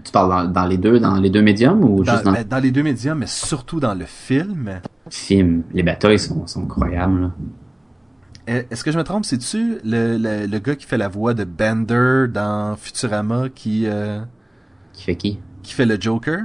Tu parles dans, dans les deux, dans les deux médiums, ou Dans, juste dans ben, dans les deux médias, mais surtout dans le film. le film? Les batailles sont, sont incroyables, là. Est-ce que je me trompe, c'est-tu le, le, le gars qui fait la voix de Bender dans Futurama qui, euh, Qui fait qui? qui fait le Joker?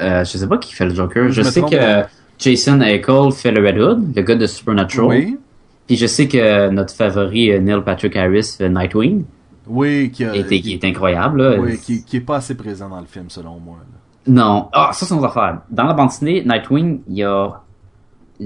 Euh, je sais pas qui fait le Joker. Je sais que. Jason Ackles fait le Red Hood, le gars de Supernatural. Oui. Puis je sais que notre favori, euh, Neil Patrick Harris, fait Nightwing, Oui, qui, a- est, qui qui- est incroyable. Là. oui, qui, qui est pas assez présent dans le film, selon moi. là. Non. Ah, ça, c'est une autre affaire. Dans la bande dessinée, Nightwing, il y a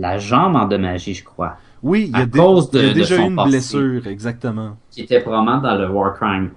la jambe endommagée, je crois, Oui, il y a, de- y déjà son eu une blessure, exactement. qui était probablement dans le War Crime.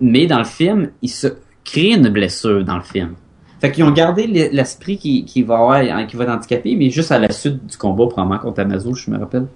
Mais dans le film, il se crée une blessure dans le film. Fait qu'ils ont gardé l'e- l'esprit qui, qui va avoir, hein, qui va être handicapé, mais juste à la suite du combat, probablement contre Amazo, je me rappelle.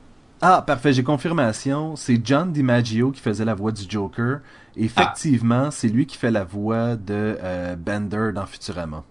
Ah, parfait, j'ai confirmation. C'est John DiMaggio qui faisait la voix du Joker. Et Ah. effectivement, c'est lui qui fait la voix de euh, Bender dans Futurama.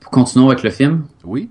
Pour continuer avec le film, Oui.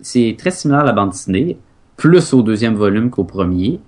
C'est- très similaire à la bande dessinée, plus au deuxième volume qu'au premier.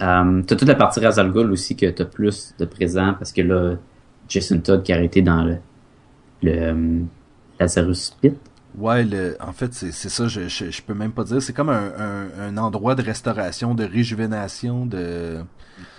Euh, t'as toute la partie Ra's al Ghul aussi que t'as plus de présent, parce que là, Jason Todd qui a arrêté dans le, le euh, Lazarus Pit. Ouais, le, en fait, c'est c'est ça, je, je, je peux même pas dire. C'est comme un, un, un endroit de restauration, de réjuvénation, de...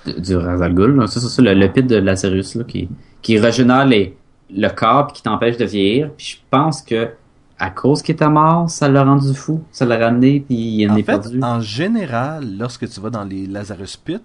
de- du Razalgul, là. Ça, c'est ça, le, le pit de Lazarus, là, qui, qui régénère les, le corps puis qui t'empêche de vieillir. Puis je pense que, à cause qu'il était mort, ça l'a rendu fou. Ça l'a ramené puis il en, En est fait, perdu. en général, lorsque tu vas dans les Lazarus Pit,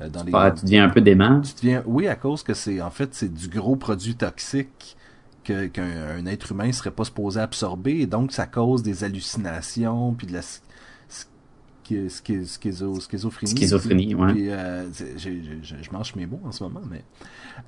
euh, dans les... Tu deviens un peu dément. Tu deviens... Oui, à cause que c'est... En fait, c'est du gros produit toxique que- qu'un un être humain serait pas supposé absorber. Et donc, ça cause des hallucinations, puis de la... sch- schi- schi- schizo- schizophrénie. Schizophrénie, ouais. Puis, euh, j'ai- je, je mange mes mots en ce moment, mais...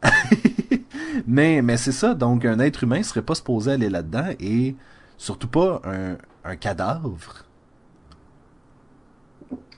mais mais c'est ça, donc un être humain serait pas supposé aller là-dedans et surtout pas un, un cadavre.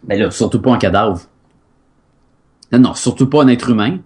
Mais là, surtout pas un cadavre. Non, non, surtout pas un être humain.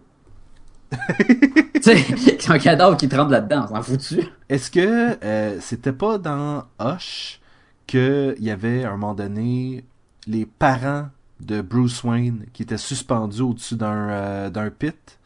tu sais, un cadavre qui te rentre là-dedans, on s'en foutu. Est-ce que euh, c'était pas dans Hush qu'il y avait à un moment donné les parents de Bruce Wayne qui étaient suspendus au-dessus d'un euh, d'un pit?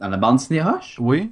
Dans la bande dessinée Roche? Oui.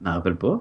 Je m'en rappelle pas.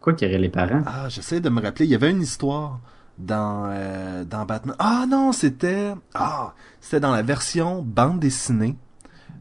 Quoi qu'il y aurait les parents? Ah, j'essaie de me rappeler. Il y avait une histoire dans euh, dans Batman. Ah non, c'était ah c'était dans la version bande dessinée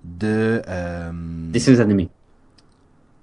de euh, Dessins animés.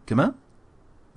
comment?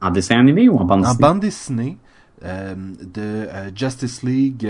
En dessin animé ou en bande en dessinée? bande dessinée euh, de Justice League.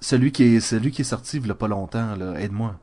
Celui qui est celui qui est sorti il y a pas longtemps là, aide-moi.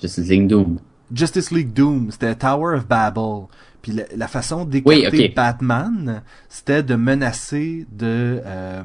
Justice League Doom. Justice League Doom, c'était Tower of Babel. Puis la, la façon d'écarter Oui. Batman, c'était de menacer de, euh,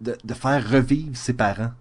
de de faire revivre ses parents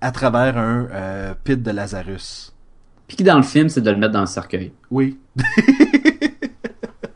à travers un euh, pit de Lazarus. Puis qui dans le film, c'est de le mettre dans le cercueil. Oui,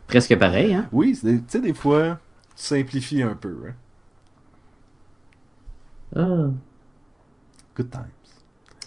Presque pareil, hein? oui, tu sais des fois tu simplifies un peu. Hein? Ah. Good times.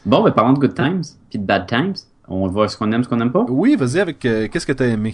Bon, ben parlons de Good Times, puis de Bad Times. On voit ce qu'on aime, ce qu'on aime pas. Oui, vas-y avec euh, qu'est-ce que t'as aimé?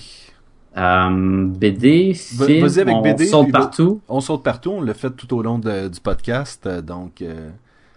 Euh, BD, film, vas-y avec on BD, saute partout. On saute partout, on l'a fait tout au long de- du podcast, euh, donc. euh,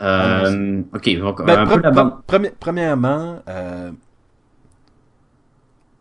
Euh, ok, donc, Ben, un pre- peu pre- premi- premièrement,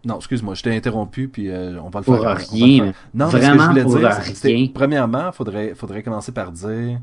non, excuse-moi, je t'ai interrompu, puis euh, on va le Pour faire. le rien, faire. Non, mais ce que Vraiment je voulais pour dire, rien. premièrement, faudrait, faudrait commencer par dire,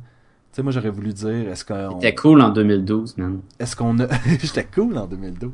tu sais, moi j'aurais voulu dire, est-ce qu'on, C'était cool en 2012, man. est-ce qu'on a, j'étais cool en 2012.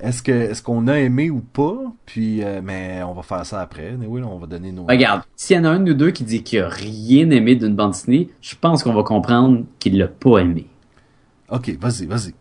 Est-ce que, est-ce qu'on a aimé ou pas, puis, euh, mais on va faire ça après. Mais oui, on va donner nos. Regarde, s'il y en a un de nous deux qui dit qu'il a rien aimé d'une bande dessinée, je pense qu'on va comprendre qu'il l'a pas aimé. Ok, vas-y, vas-y.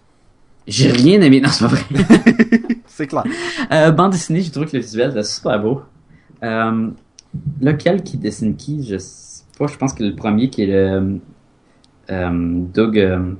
J'ai rien aimé, non, c'est pas vrai. C'est clair. Euh, bande dessinée, j'ai trouvé que le visuel était super beau. Euh, lequel qui dessine qui, je sais pas, je pense que le premier qui est le Doug. euh,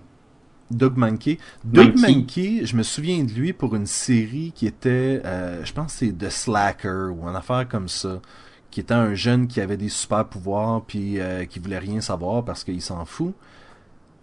Doug Mankey. Doug Mankey. Je me souviens de lui pour une série qui était, euh, je pense c'est The Slacker ou une affaire comme ça, qui était un jeune qui avait des super pouvoirs puis euh, qui voulait rien savoir parce qu'il s'en fout.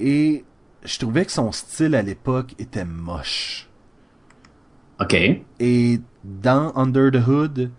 Et je trouvais que son style à l'époque était moche. Ok. Et dans Under the Hood,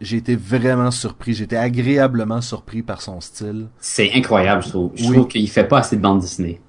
j'ai été vraiment surpris. J'étais agréablement surpris par son style. C'est incroyable, je trouve. Je Oui. trouve qu'il fait pas assez de bande dessinée.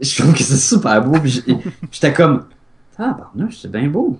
Je trouve que c'est super beau. J'étais comme, ah, pardon, c'est bien beau.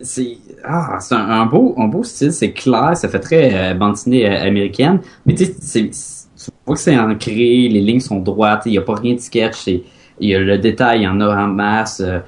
C'est ah, c'est un, un beau, un beau style, c'est clair, ça fait très euh, bande dessinée euh, américaine. Mais tu sais, tu vois que c'est ancré, les lignes sont droites, il y a pas rien de sketch, il y a le détail, il y en a en masse. euh,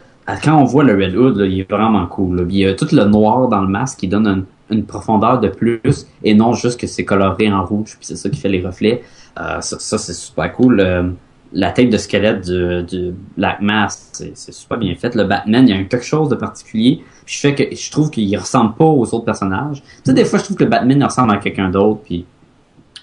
quand on voit le Red Hood, là, il est vraiment cool. là. Il y a tout le noir dans le masque qui donne une, une profondeur de plus et non juste que c'est coloré en rouge puis c'est ça qui fait les reflets. Euh, ça, c'est super cool. Euh, la tête de squelette du, du Black Mask, c'est super bien fait. Le Batman, il y a quelque chose de particulier. Je fais que je trouve qu'il ressemble pas aux autres personnages. Tu sais, des fois, je trouve que le Batman ressemble à quelqu'un d'autre, puis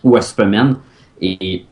ou à Superman. Et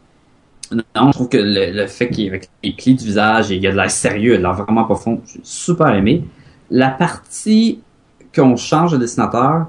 non, je trouve que le, fait qu'il y les plis du visage, et il y a de l'air sérieux, de l'air vraiment profond, j'ai super aimé. La partie qu'on change de dessinateur,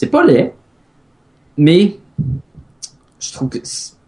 c'est pas laid, mais je trouve que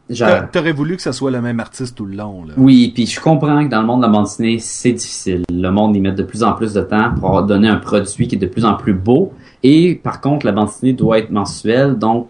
genre, T'aurais voulu que ça soit le même artiste tout le long, là. oui, puis je comprends que dans le monde de la bande dessinée, c'est difficile. Le monde y met de plus en plus de temps pour donner un produit qui est de plus en plus beau. Et par contre, la bande dessinée doit être mensuelle, donc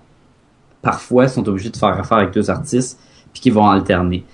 parfois, ils sont obligés de faire affaire avec deux artistes, puis qui vont alterner.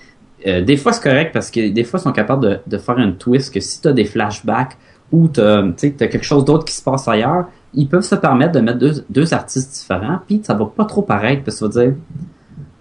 Euh, des fois, c'est correct parce que des fois, ils sont capables de, de faire un twist que si tu as des flashbacks ou tu as, quelque chose d'autre qui se passe ailleurs, ils peuvent se permettre de mettre deux, deux artistes différents, puis ça va pas trop paraître, parce que ça va dire,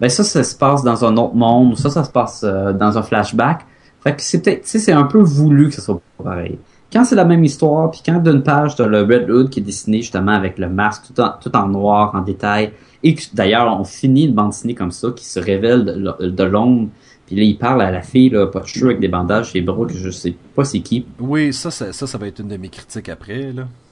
ben ça, ça se passe dans un autre monde, ou ça, ça se passe euh, dans un flashback. Fait que c'est peut-être, tu sais, c'est un peu voulu que ça soit pas pareil. Quand c'est la même histoire, puis quand d'une page, t'as le Red Hood qui est dessiné justement avec le masque tout en, tout en noir, en détail, et que d'ailleurs, on finit une bande dessinée comme ça, qui se révèle de, l'ombre, puis là, il parle à la fille, là, pas de cheveux, avec des bandages bras, que je sais pas c'est qui. Oui, ça, ça, ça, ça va être une de mes critiques après, là.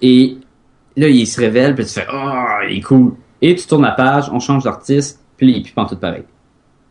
Et là, il se révèle, puis tu fais Ah, il est cool. Et tu tournes la page, on change d'artiste, puis il plus tout pareil.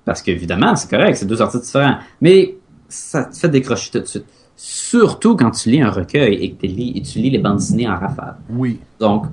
Parce qu'évidemment, c'est correct, c'est deux artistes différents. Mais ça te fait décrocher tout de suite. Surtout quand tu lis un recueil et que tu lis, et tu lis les bandes dessinées en rafale. Oui. Donc,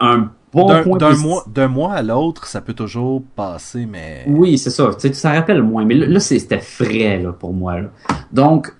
un bon D'un point d'un mois, d'un mois à l'autre, ça peut toujours passer, mais... Oui, c'est ça. Tu sais, ça rappelle moins. Mais là, c'était frais là, pour moi. Là. Donc,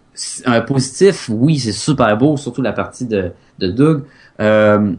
un positif, oui, c'est super beau, surtout la partie de, de Doug. Euh,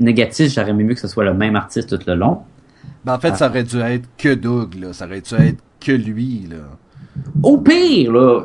négatif, j'aurais aimé mieux que ce soit le même artiste tout le long. Ben, en fait, Ah. ça aurait dû être que Doug, là. Ça aurait dû être que lui, là. Au pire, là,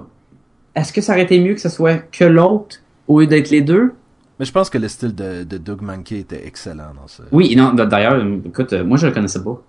est-ce que ça aurait été mieux que ce soit que l'autre au lieu d'être les deux? Mais je pense que le style de, de Doug Mankey était excellent dans ça. Oui, non, d'ailleurs, écoute, euh, moi je le connaissais pas.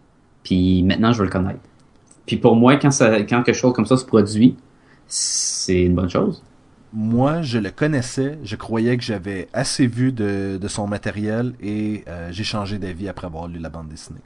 Puis maintenant je veux le connaître. Puis pour moi, quand ça, quand quelque chose comme ça se produit, c'est une bonne chose. Moi, je le connaissais, je croyais que j'avais assez vu de, de son matériel et euh, j'ai changé d'avis après avoir lu la bande dessinée.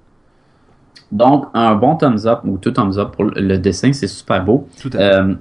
Donc, un bon thumbs up ou tout thumbs up pour le dessin, c'est super beau. Tout à fait. Euh,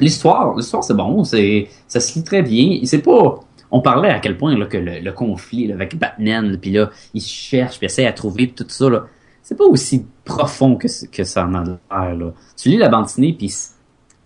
l'histoire, l'histoire c'est bon, c'est ça se lit très bien. C'est pas on parlait à quel point là, que le, le conflit là, avec Batman, puis là, il cherche, puis essaie à trouver tout ça là. C'est pas aussi profond que, que ça en a l'air. Tu lis la bande dessinée, puis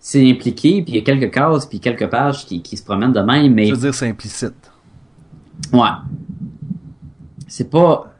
c'est impliqué, puis il y a quelques cases, puis quelques pages qui, qui se promènent de même, mais Je veux dire, c'est implicite? Ouais. C'est pas.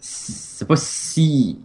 C'est pas si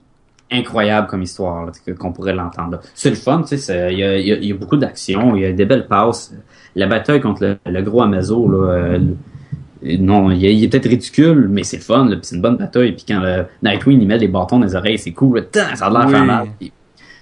incroyable comme histoire qu'on pourrait l'entendre. C'est le fun, tu sais. Il y a, y a- il y a beaucoup d'action, il y a des belles passes. La bataille contre le, le gros Amazo, là. euh, le- non, il est, peut-être ridicule, mais c'est le fun, c'est une bonne bataille. Puis quand le Nightwing il met des bâtons dans les oreilles, c'est cool. là. Ça a l'air Oui. faire mal. Puis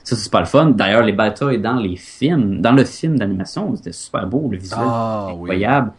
ça, c'est super le fun. D'ailleurs, les batailles dans les films, dans le film d'animation, c'était super beau, le visuel Ah, oui. incroyable.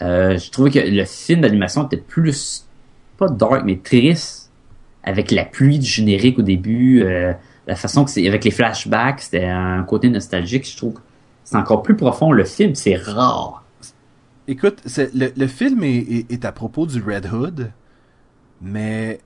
Euh, je trouvais que le film d'animation était plus, pas dark, mais triste, avec la pluie du générique au début, euh, la façon que c'est, avec les flashbacks, c'était un côté nostalgique, je trouve que c'est encore plus profond. Le film, c'est rare. Écoute, le, le film est, est- est à propos du Red Hood, mais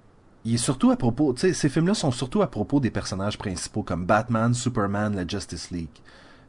il est surtout à propos, tu sais, ces films-là sont surtout à propos des personnages principaux comme Batman, Superman, la Justice League.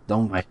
Donc, Ouais.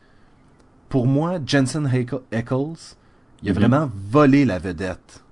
pour moi, Jensen Ackles, il a Mhm. vraiment volé la vedette.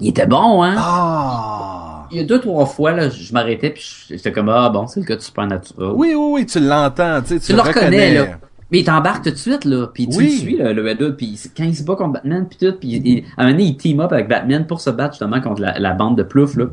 Il était bon, hein? Ah! Il y a deux, trois fois, là, je m'arrêtais puis j'étais comme, ah bon, c'est le gars de Supernatural. Oui, oui, oui, tu l'entends, tu sais, tu, Tu le le reconnais, reconnais. là. Mais il t'embarque tout de suite, là. Puis tu Oui. le suis, là, le Red. Puis quand il se bat contre Batman, puis tout. Puis à un moment donné, il team up avec Batman pour se battre justement contre la, la bande de plouf, là.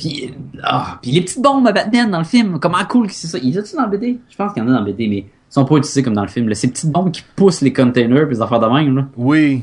Puis, ah, puis les petites bombes à Batman dans le film, comment cool que c'est ça. Il y a-tu dans le BD? Je pense qu'il y en a dans le BD, mais ils sont pas utilisés comme dans le film. Là. Ces petites bombes qui poussent les containers puis les affaires de même, là. Oui.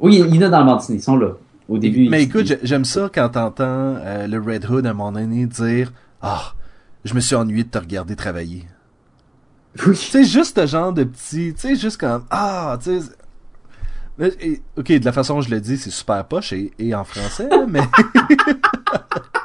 Oui, il y en a dans le bande ils sont là. Au début. Mais écoute, j'ai- j'aime ça quand t'entends euh, le Red Hood à moment donné dire Ah, je me suis ennuyé de te regarder travailler. Oui. Tu sais, juste ce genre de petit. Tu sais, juste comme Ah, tu sais. Ok, de la façon dont je le dis, c'est super poche et, et en français, mais,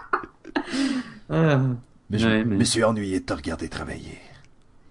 Mais je Ouais, mais- me suis ennuyé de te regarder travailler.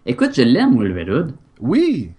Écoute, je l'aime, moi, le Red Hood. Oui,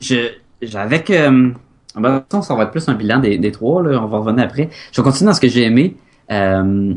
je, avec, euh, ben, ça, ça va être plus un bilan des, des trois, là, on va revenir après. Je vais continuer dans ce que j'ai aimé. Euh,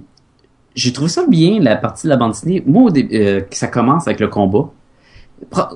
j'ai trouvé ça bien, la partie de la bande dessinée. Moi, au début, euh, ça commence avec le combat.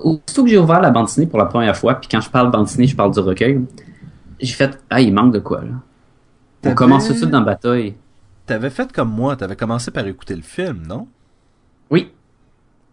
Aussitôt que j'ai ouvert la bande dessinée pour la première fois, puis quand je parle bande dessinée, je parle du recueil, j'ai fait, ah, il manque de quoi, là. On commence tout de suite dans la bataille. T'avais fait comme moi, t'avais commencé par écouter le film, non? Oui,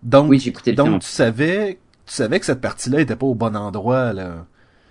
Donc, oui, le donc film. tu savais, tu savais que cette partie-là était pas au bon endroit, là.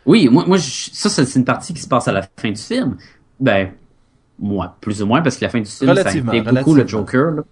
Oui, moi, moi je- ça, c'est une partie qui se passe à la fin du film. Ben, moi, plus ou moins, parce que la fin du film, ça implique beaucoup le. Joker. là.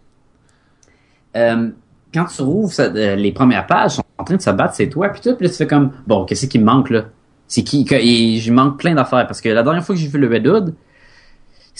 Euh, quand tu rouvres ça- euh, les premières pages, sont en train de se battre, c'est toi, puis tout, puis là, tu fais comme, bon, qu'est-ce qui me manque, là? C'est qui? que- Et je manque plein d'affaires, parce que la dernière fois que j'ai vu le Red Hood,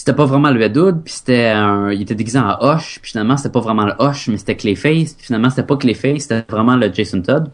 c'était pas vraiment le Hood, puis c'était un, il était déguisé en Hoche, puis finalement, c'était pas vraiment le Hoche, mais c'était Clayface, puis finalement, c'était pas Clayface, c'était vraiment le Jason Todd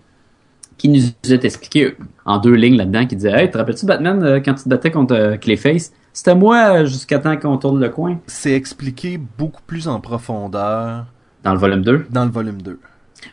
qui nous a expliqué en deux lignes là-dedans, qui disait Hey, te rappelles-tu Batman euh, quand tu te battais contre euh, Clayface? C'était moi euh, jusqu'à temps qu'on tourne le coin. C'est expliqué beaucoup plus en profondeur Dans le volume 2. dans le volume 2.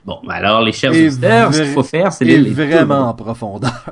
Bon, ben alors, les chers auditeurs, ce qu'il faut faire, c'est les. les- vraiment en profondeur.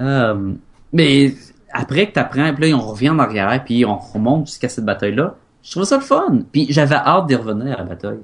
Euh, mais après que t'apprends, puis là, on revient en arrière, puis on remonte jusqu'à cette bataille-là. Je trouvais ça le fun. Puis j'avais hâte d'y revenir à la bataille.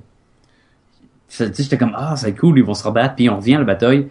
J'étais comme, ah, c'est cool, ils vont se rebattre, puis on revient à la bataille.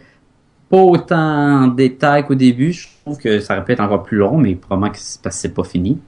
Pas autant en détail qu'au début. Je trouve que ça aurait pu être encore plus long, mais probablement que c'est pas fini.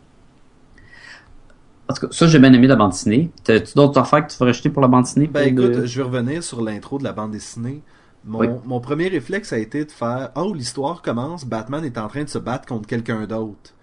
En tout cas, ça, j'ai bien aimé la bande dessinée. T'as-tu d'autres affaires que tu ferais jeter pour la bande dessinée? Ben de- écoute, je vais revenir sur l'intro de la bande dessinée. Mon, Oui. mon premier réflexe a été de faire Oh, l'histoire commence, Batman est en train de se battre contre quelqu'un d'autre.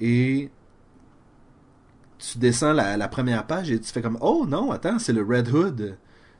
Et tu descends la, la première page et tu fais comme Oh non, attends, c'est le Red Hood.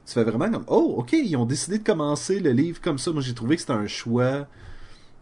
Tu fais vraiment comme Oh, ok, ils ont décidé de commencer le livre comme ça. Moi j'ai trouvé que c'était un choix.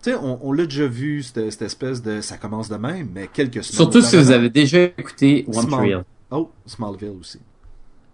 Tu sais, on, on l'a déjà vu, cette, cette espèce de ça commence de même, mais quelques semaines. Surtout si vous avez déjà écouté One Small-. Oh, Smallville aussi.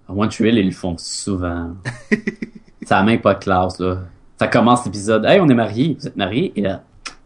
One Tree Hill, ils le font souvent. ça a même pas de classe, là. Ça commence l'épisode. Hey, on est mariés. Vous êtes mariés? Et là,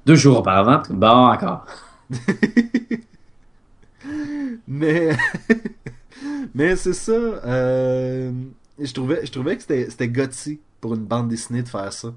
deux jours auparavant, bon, encore. Mais mais c'est ça. euh, Je trouvais je trouvais que c'était c'était gutsy pour une bande dessinée de faire ça.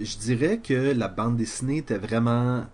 je dirais que la bande dessinée était vraiment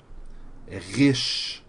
riche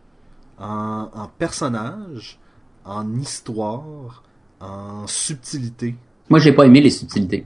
en, en personnages, en histoire, en subtilité. Moi, j'ai pas aimé les subtilités.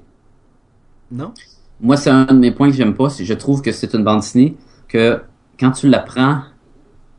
Non? Moi, c'est un de mes points que j'aime pas. Je trouve que c'est une bande dessinée que quand tu la prends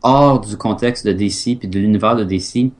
hors du contexte de DC puis de l'univers de DC, il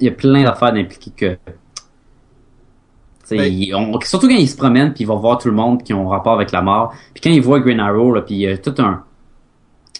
y a plein d'affaires d'impliquer que. Ben- surtout quand il se promène puis il va voir tout le monde qui ont rapport avec la mort. Puis quand il voit Green Arrow là, puis il y a tout un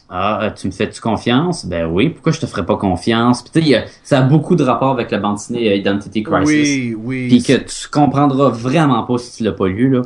ah, tu me fais-tu confiance? Ben oui, pourquoi je te ferais pas confiance? Puis tu sais, ça a beaucoup de rapport avec la bande dessinée euh, Identity Crisis Oui, oui. puis que tu comprendras vraiment pas si tu l'as pas lu là.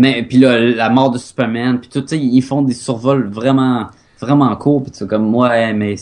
Mais puis là la mort de Superman puis tout tu sais ils font des survols vraiment vraiment courts puis comme ouais mais,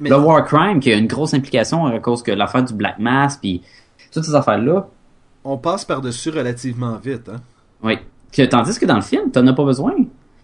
Mais- le War Crime qui a une grosse implication à cause que l'affaire du Black Mass puis toutes ces affaires là. On passe par-dessus relativement vite, hein? Oui. Que- tandis que dans le film, t'en as pas besoin.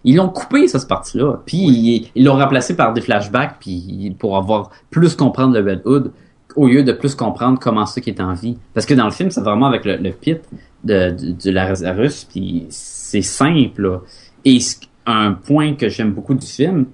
Ils l'ont coupé, ça, cette partie-là. Puis ils- ils l'ont remplacé par des flashbacks puis pour avoir plus comprendre le Red Hood au lieu de plus comprendre comment ça qui est en vie. Parce que dans le film, c'est vraiment avec le, le pit de, de, de Lazarus, puis c'est simple. là. Et un point que j'aime beaucoup du film,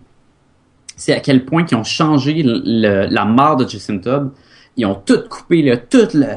c'est à quel point ils ont changé le- le- la mort de Jason Todd. Ils ont tout coupé, là, tout le,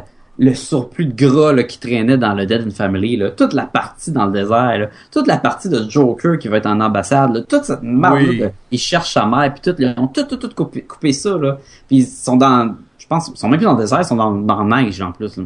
le surplus de gras là, qui traînait dans le Dead and Family, là, toute la partie dans le désert, là, toute la partie de Joker qui va être en ambassade, là, toute cette marde Oui. là, de- ils cherchent sa mère, puis tout, ils ont tout, tout, tout coupé, coupé ça, là. Puis ils sont dans, je pense, ils sont même plus dans le désert, ils sont dans, dans la neige, en plus, là.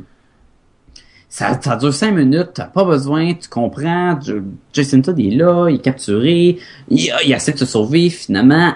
Ça, ça dure cinq minutes, t'as pas besoin, tu comprends, Jason Todd est là, il est capturé, il, il essaie de se sauver, finalement,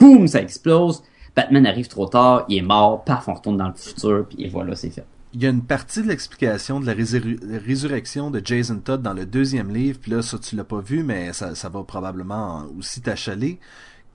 boum, ça explose, Batman arrive trop tard, il est mort, paf, on retourne dans le futur, puis voilà, c'est fait. Il y a une partie de l'explication de la résur- résurrection de Jason Todd dans le deuxième livre, puis là, ça, tu l'as pas vu, mais ça, ça va probablement aussi t'achaler,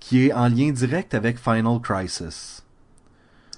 qui est en lien direct avec Final Crisis.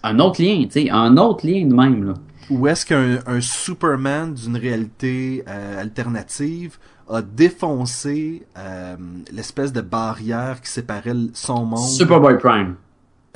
Un autre lien, tu sais, un autre lien de même, là. Où est-ce qu'un un Superman d'une réalité euh, alternative a défoncé euh, l'espèce de barrière qui séparait son monde? Superboy Prime.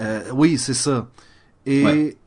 Euh, oui, c'est ça. Et, Ouais.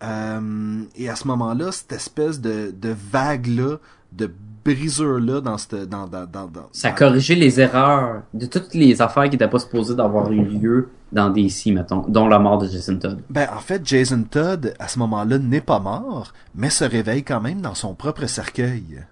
et à ce moment-là, cette espèce de, de vague-là, de brisure-là dans cette... Dans, dans, dans, dans- Ça corrigé les erreurs de toutes les affaires qui n'étaient pas supposées d'avoir eu lieu dans DC, mettons, dont la mort de Jason Todd. Ben, en fait, Jason Todd, à ce moment-là, n'est pas mort, mais se réveille quand même dans son propre cercueil.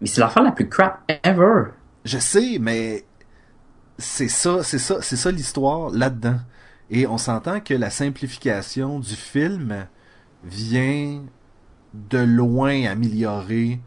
Mais c'est l'affaire la plus crap ever. Je sais, mais c'est ça, c'est ça, c'est ça l'histoire là-dedans. Et on s'entend que la simplification du film vient de loin améliorer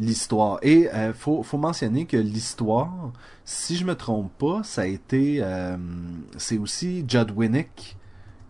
l'histoire. Et euh, faut, faut mentionner que l'histoire, si je me trompe pas, ça a été, euh, c'est aussi Judd Winnick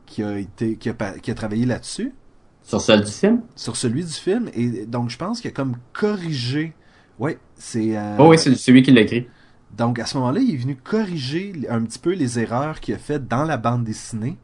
qui a été, qui a, qui a travaillé là-dessus Sur celle du film? sur celui du film. Et donc je pense qu'il a comme corrigé. Ouais, c'est. euh, Oh oui, c'est celui qui l'a écrit. donc à ce moment-là, il est venu corriger un petit peu les erreurs qu'il a faites dans la bande dessinée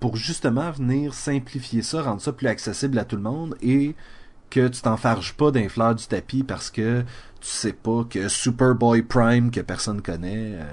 pour justement venir simplifier ça, rendre ça plus accessible à tout le monde et que tu t'enfarges pas d'un fleur du tapis parce que tu sais pas que Superboy Prime que personne connaît. euh,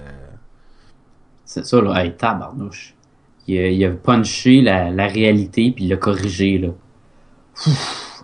C'est ça, là. Hey, tabarnouche. Il a, il a punché la, la réalité, puis il l'a corrigé, là.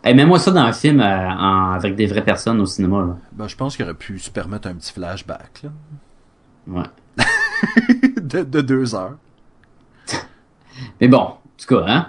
Hey, mets-moi ça dans un film euh, en- avec des vraies personnes au cinéma, là. ben, je pense qu'il aurait pu se permettre un petit flashback là, Ouais. de, de deux heures. Mais bon, en tout cas, hein?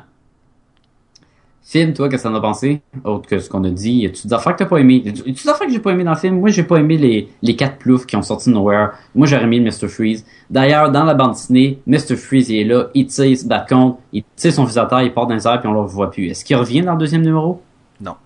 Film, toi, qu'est-ce que t'en as pensé? Autre que ce qu'on a dit. Y a-tu des affaires que t'as pas aimé? Y a-tu des affaires que j'ai pas aimé dans le film? Moi, j'ai pas aimé les, les quatre ploufs qui ont sorti de Nowhere. Moi, j'aurais aimé le Mr. Freeze. D'ailleurs, dans la bande dessinée, Mr. Freeze, il est là, il tire, il se bat contre, il tire son fusil il part dans les airs, puis on le revoit plus. Est-ce qu'il revient dans le deuxième numéro? Non.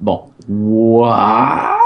Bon. What?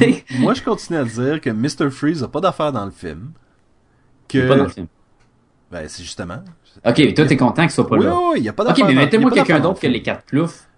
Moi, je continue à dire que Mr. Freeze a pas d'affaire dans le film. Il est Que pas dans le film. Ben c'est justement. Ok, toi, t'es content qu'il soit pas Oui, là. oui, il y a pas Ok, d'affaire. mais dans- mettez-moi quelqu'un d'autre que le les quatre ploufs.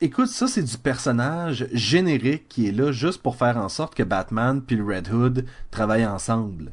Écoute, ça c'est du personnage générique qui est là juste pour faire en sorte que Batman puis le Red Hood travaillent ensemble.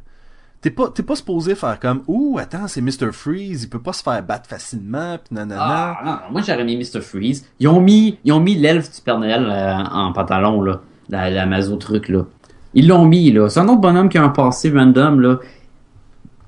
T'es pas, t'es pas supposé faire comme Ouh, attends, c'est Mr. Freeze, il peut pas se faire battre facilement, pis nanana. Ah, non, non, moi j'aurais mis Mr. Freeze. Ils ont mis, ils ont mis l'elfe du Père Noël euh, en pantalon, là. La, la mazo truc, là. Ils l'ont mis, là. C'est un autre bonhomme qui a un passé random, là.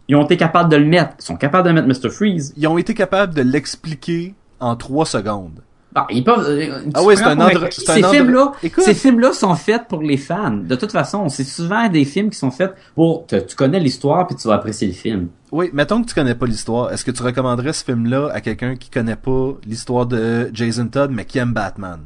Ils ont été capables de le mettre. Ils sont capables de mettre Mr. Freeze. Ils ont été capables de l'expliquer en trois secondes. Ah, ils peuvent, euh, tu Ah oui, c'est un pour endro- acquis. c'est un Ces films-là, ces films-là sont faits pour les fans. De toute façon, c'est souvent des films qui sont faits pour, te- tu connais l'histoire puis tu vas apprécier le film. Oui, mettons que tu connais pas l'histoire. Est-ce que tu recommanderais ce film-là à quelqu'un qui connaît pas l'histoire de Jason Todd, mais qui aime Batman?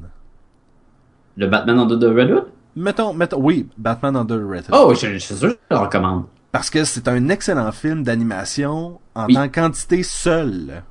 Le Batman Under the Red Hood? Mettons, mettons, oui, Batman Under the Red Hood. Oh, je, je suis sûr que je le recommande. Parce que c'est un excellent film d'animation en Oui. tant qu'entité seule.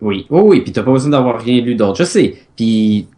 Oui, oui, oui, puis t'as pas besoin d'avoir rien lu d'autre. Je sais. Puis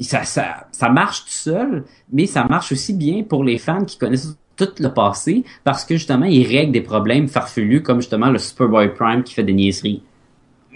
ça, ça, ça marche tout seul, mais ça marche aussi bien pour les fans qui connaissent tout le passé, parce que justement, ils règlent des problèmes farfelus, comme justement le Superboy Prime qui fait des niaiseries.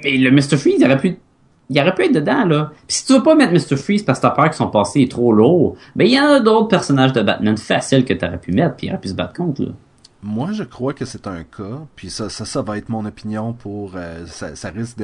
Mais le Mr. Freeze, il aurait pu, il aurait pu être dedans, là. Puis si tu veux pas mettre Mr. Freeze parce que t'as peur que son passé est trop lourd, ben il y en a d'autres personnages de Batman faciles que t'aurais pu mettre, puis il aurait pu se battre contre, là. Moi, je crois que c'est un cas, puis ça, ça, ça va être mon opinion pour... euh, ça, ça risque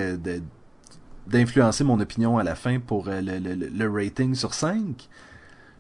d'influencer mon opinion à la fin pour euh, le, le, le- rating sur 5.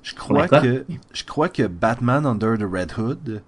Je crois que je crois que Batman Under the Red Hood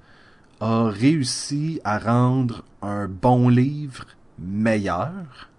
a réussi à rendre un bon livre meilleur.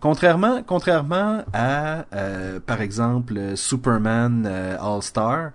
Contrairement, contrairement à, euh, par exemple, Superman euh, All-Star,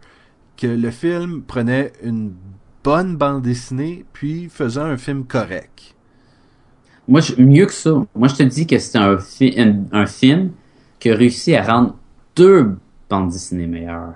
que le film prenait une bonne bande dessinée, puis faisait un film correct. Moi, je- mieux que ça. Moi, je te dis que c'est un, fi- un, un film qui a réussi à rendre deux bandes dessinées meilleures.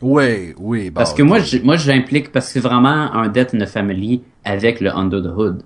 Oui, oui. bon, Parce que moi, je- moi, j'implique parce que c'est vraiment un Death in the Family avec le Under the Hood.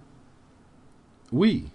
Oui.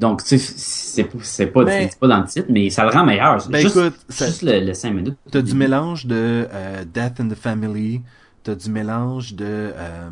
Donc, tu sais, c'est c'est pas, c'est pas dans le titre, mais ça le rend meilleur. Ben juste, écoute, juste le, le 5 minutes. T'as du mélange de euh, Death in the Family, t'as du mélange de euh,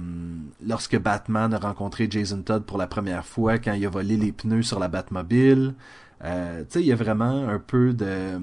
lorsque Batman a rencontré Jason Todd pour la première fois quand il a volé les pneus sur la Batmobile. Euh, tu sais, il y a vraiment un peu de...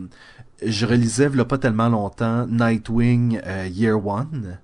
Je relisais, il pas tellement longtemps, Nightwing euh, Year One.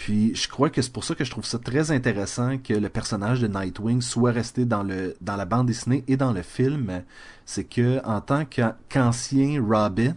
Puis je crois que c'est pour ça que je trouve ça très intéressant que le personnage de Nightwing soit resté dans le dans la bande dessinée et dans le film. C'est que en tant qu'an- qu'ancien Robin,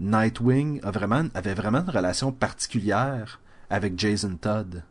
Nightwing a vraiment avait vraiment une relation particulière avec Jason Todd.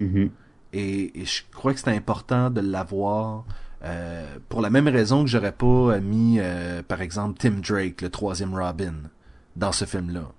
Mhm. Et, et je crois que c'est important de l'avoir euh, pour la même raison que j'aurais pas mis, euh, par exemple, Tim Drake, le troisième Robin, dans ce film-là.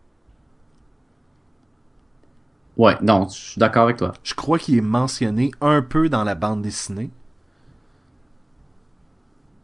Ouais, non, je suis d'accord avec toi. Je crois qu'il est mentionné un peu dans la bande dessinée.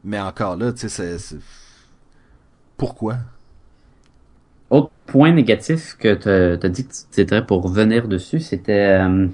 Mais encore là, tu sais, c'est... c'est- Pourquoi? Autre point négatif que tu as dit que tu étais pour revenir dessus, c'était euh,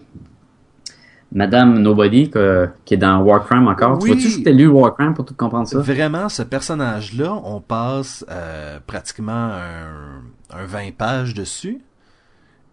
Madame Nobody que- qui est dans Warcrime encore. Oui. Tu vois-tu que t'as lu Warcrime pour tout comprendre ça? Vraiment, ce personnage-là, on passe euh, pratiquement un, un 20 pages dessus.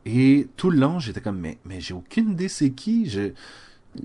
Et tout le long, j'étais comme, mais, mais j'ai aucune idée c'est qui. Je...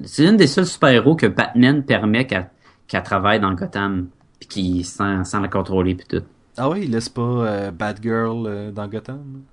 C'est une des seuls super-héros que Batman permet qu'elle qu'elle travaille dans Gotham, puis qui sans, sans la contrôler puis tout. Ah oui, il laisse pas euh, Batgirl euh, dans Gotham?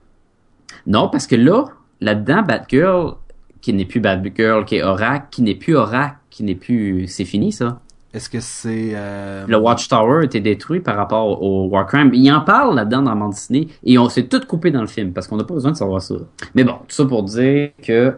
Non, parce que là, là-dedans, Batgirl, qui n'est plus Batgirl, qui est Oracle, qui n'est plus Oracle, qui n'est plus... C'est fini, ça. Est-ce que c'est... euh, Le Watchtower a été détruit par rapport au Warcrime. Il en parle là-dedans dans bande dessinée, et on s'est tout coupé dans le film, parce qu'on n'a pas besoin de savoir ça. Mais bon, tout ça pour dire que...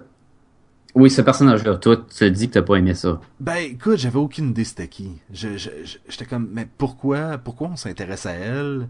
Oui, ce personnage-là, toi, tu te dis que t'as pas aimé ça. Ben écoute, j'avais aucune idée c'était qui. Je, je, je- j'étais comme, mais pourquoi, pourquoi on s'intéresse à elle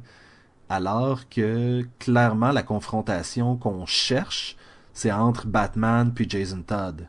alors que clairement la confrontation qu'on cherche, c'est entre Batman puis Jason Todd?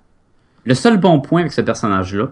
Le seul bon point avec ce personnage-là,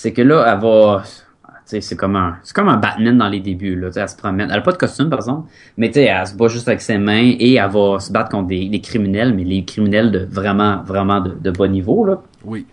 c'est que là, elle va... Tu sais, c'est comme un, c'est comme un Batman dans les débuts, là. Elle se promène. Elle a pas de costume, par exemple. Mais tu sais, elle se bat juste avec ses mains et elle va se battre contre des, des criminels, mais les criminels de vraiment, vraiment de, de bas niveau, là. Oui.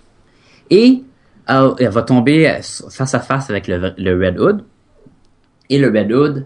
Et elle, elle va tomber face à face avec le, le Red Hood. Et le Red Hood,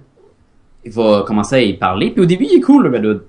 il va commencer à y parler. Puis au début, il est cool, le Red Hood.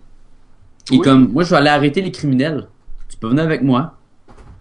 Il est Oui. comme, moi, je vais aller arrêter les criminels. Tu peux venir avec moi.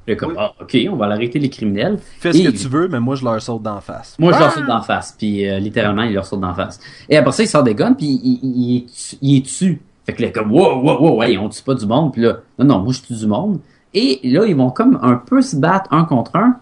Il est comme, Oui. ah, ok, on va aller arrêter les criminels. Fais ce Et- que tu veux, mais moi je leur saute d'en face. Moi, je Ah! leur saute d'en face. Puis euh, littéralement, il leur saute d'en face. Et après ça, il sort des guns, puis il, il, il, est tu- il est dessus. Fait que là, comme, wow, wow, wow, ouais, on tue pas du monde. Puis là, non, non, moi, je tue du monde. Et là, ils vont comme un peu se battre un contre un.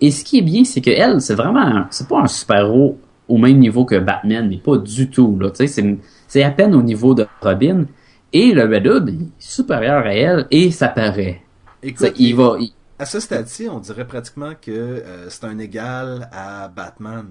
Et ce qui est bien, c'est que elle, c'est vraiment, un- c'est pas un super-héros au même niveau que Batman, mais pas du tout, là. Tu sais, c'est, c'est à peine au niveau de Robin. Et le Red Hood, il est supérieur à elle, et ça paraît. Écoute, il va, il- à ce stade-ci, on dirait pratiquement que euh, c'est un égal à Batman.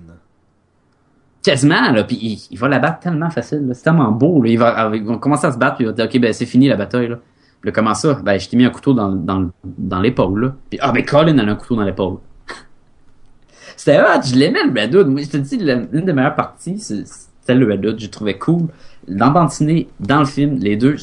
quasiment, là, puis il, va la battre tellement facile, c'est tellement beau, là. Il, va, il va commencer à se battre, puis il va dire, ok, ben c'est fini la bataille, là. Puis comment ça? Ben, je t'ai mis un couteau dans, dans, l'épaule, là. Puis, ah, ben Colin a un couteau dans l'épaule. C'était hot, je l'aimais le Red Hood. Moi, je te dis, l'une des meilleures parties, c'était le Red Hood. Je trouvais cool. Dans dessinée, dans le film, les deux,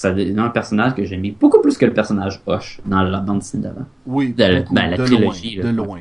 ça donne un personnage que j'aimais beaucoup plus que le personnage Hoche dans la bande dessinée d'avant. Oui, De- beaucoup, ben, la de trilogie, loin, là. de loin.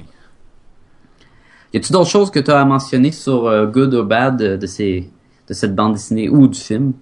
Y a-tu d'autres choses que tu as à mentionner sur euh, Good or Bad de, de ces, de cette bande dessinée ou du film?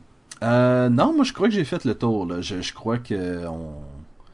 Euh, non, moi je crois que j'ai fait le tour. Là. Je, je crois que on,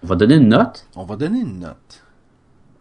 On va donner une note on va donner une note.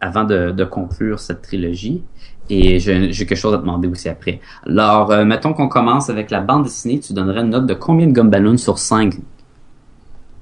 avant de, de conclure cette trilogie. Et j'ai j'ai quelque chose à te demander aussi après. Alors, euh, mettons qu'on commence avec la bande dessinée. Tu donnerais une note de combien de Gumballoon sur 5?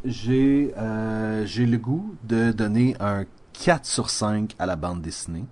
J'ai euh, j'ai le goût de donner un 4 sur 5 à la bande dessinée.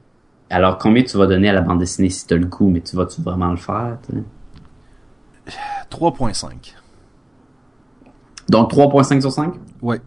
Alors, combien tu vas donner à la bande dessinée si tu as le coup, mais tu vas-tu vraiment le faire? tu sais? 3.5. Donc, 3.5 sur 5? Ouais.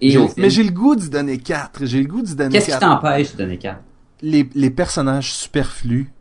Et J'ai- au film, mais j'ai le goût d'y donner 4. J'ai le goût d'y donner qu'est-ce qui 4. t'empêche de donner 4? les, les personnages superflus,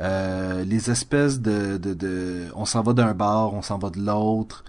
euh, les espèces de, de, de on s'en va d'un bar, on s'en va de l'autre.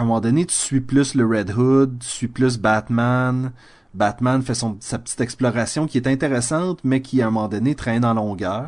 À un moment donné, tu suis plus le Red Hood, tu suis plus Batman. Batman fait son, sa petite exploration qui est intéressante, mais qui à un moment donné traîne en longueur.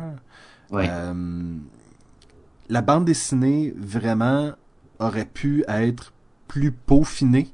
Ouais. Euh, la bande dessinée vraiment aurait pu être plus peaufinée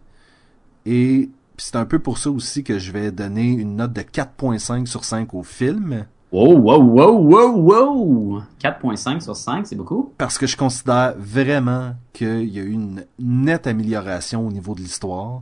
et c'est un peu pour ça aussi que je vais donner une note de 4.5 sur 5 au film Wow, wow, wow, wow, wow! 4.5 sur 5, c'est beaucoup? parce que je considère vraiment qu'il y a eu une nette amélioration au niveau de l'histoire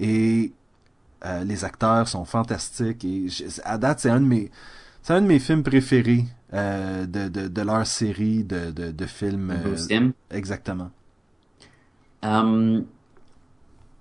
et euh, les acteurs sont fantastiques et je- à date c'est un de mes c'est un de mes films préférés euh, de, de, de leur série de, de, de films euh, exactement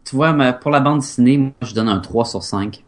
tu vois, pour la bande dessinée, moi, je donne un 3 sur 5.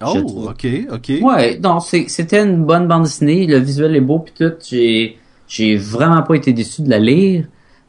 Oh ok ok Ouais, non, c'était une bonne bande dessinée. Le visuel est beau, puis tout. J'ai, j'ai vraiment pas été déçu de la lire.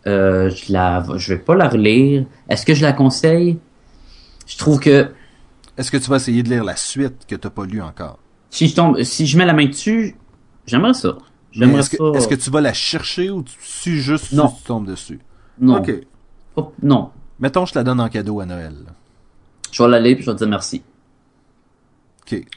Euh, je la, je vais pas la relire. Est-ce que je la conseille? Je trouve que est-ce que tu vas essayer de lire la suite que t'as pas lu encore? Si je tombe, si je mets la main dessus, j'aimerais ça. J'aimerais Est-ce ça. que, est-ce que tu vas la chercher ou tu suis juste Non. tu tombes dessus? Non. Ok. Pas- Non. Mettons, je te la donne en cadeau à Noël. Je vais la lire, puis je vais te dire merci.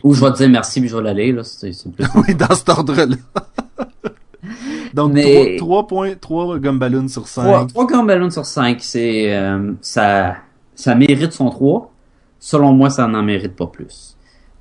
Ou je vais te dire merci, puis je vais la lire, là. C'est, plus. oui, dans cet ordre-là. Donc, Mais- 3.3 Gumballoon sur 5. 3, 3 grands ballons sur 5, c'est, euh, ça, ça mérite son 3. Selon moi, ça n'en mérite pas plus.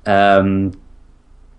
Euh,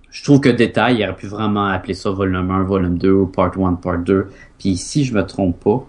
je trouve que détail, il aurait pu vraiment appeler ça volume 1, volume 2 ou part 1, part 2. Puis si je me trompe pas,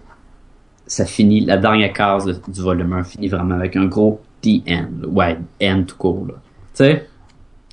ça finit, la dernière case du volume 1 finit vraiment avec un gros The End. Ouais, End tout court, là. Tu sais,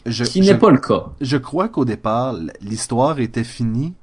Je, qui n'est pas le cas. je crois qu'au départ, l'histoire était finie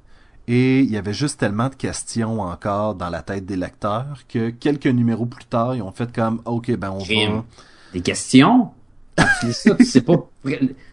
et il y avait juste tellement de questions encore dans la tête des lecteurs que quelques numéros plus tard, ils ont fait comme, ok, ben on Crime. va... Des questions? C'est ça, tu sais pas.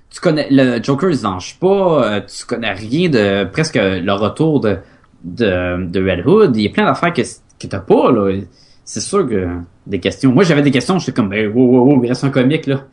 Tu connais le Joker, il se pas. euh, Tu connais rien de presque le retour de de, de Red Hood. Il y a plein d'affaires que que t'as pas là. C'est sûr que des questions. Moi, j'avais des questions. J'étais comme, ben, wow, wow, wow, il reste un comique là.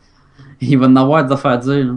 Il va en avoir des affaires à dire. là.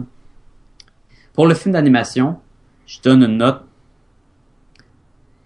Pour le film d'animation, je donne une note.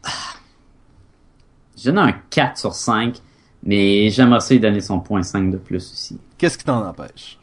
Ah. Je donne un 4 sur 5, mais j'aimerais ça lui donner son point 5 de plus aussi. Qu'est-ce qui t'en empêche?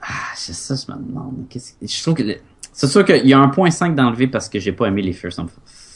Ah, c'est ça, je me demande. Que- Je trouve que c'est sûr qu'il y a un point 5 d'enlever parce que j'ai pas aimé les Fearsome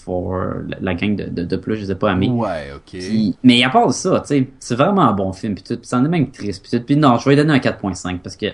Four, la, la gang de, de, de plus, je les ai pas aimés. Ouais, ok. Puis- mais à part de ça, tu sais, c'est vraiment un bon film puis tout, puis ça en est même triste puis tout. Puis non, je vais lui donner un 4.5 parce que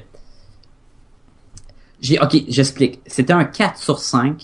j'ai OK, j'explique. C'était un 4 sur 5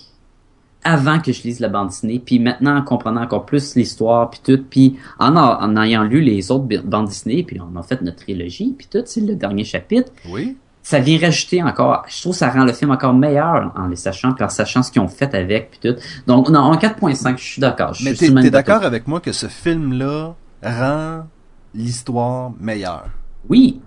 avant que je lise la bande dessinée, puis maintenant en comprenant encore plus l'histoire puis tout, puis en, en ayant lu les autres bandes dessinées, puis on a fait notre trilogie, puis tout, c'est le dernier chapitre Oui? Ça vient rajouter encore, je trouve que ça rend le film encore meilleur en les sachant, puis en sachant ce qu'ils ont fait avec, puis tout. Donc, non, en 4.5, je suis d'accord. Mais t'es t'es d'accord avec moi que ce film-là rend l'histoire meilleure? Oui.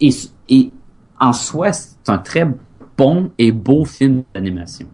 Et, et en soi, c'est un très bon et beau film d'animation.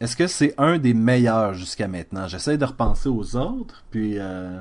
Est-ce que c'est un des meilleurs jusqu'à maintenant? J'essaie de repenser aux autres, puis... Euh...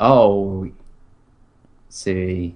Oh, oui. C'est,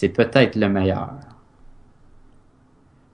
c'est peut-être le meilleur.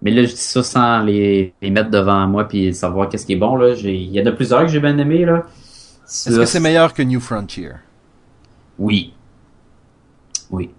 Mais là, je dis ça sans les, les mettre devant moi puis savoir qu'est-ce qui est bon. Là. J'ai- Il y en a plusieurs que j'ai bien aimé. Là. Est-ce que c'est meilleur que New Frontier? Oui. Oui.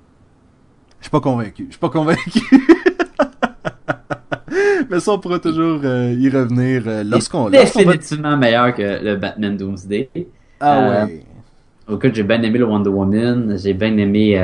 Je suis pas convaincu. Je suis pas convaincu. Mais ça, on pourra toujours euh, y revenir euh, lorsqu'on va... Définitivement meilleur que le Batman Doomsday. Ah Euh, ouais. Au cas, j'ai bien aimé le Wonder Woman. J'ai bien aimé...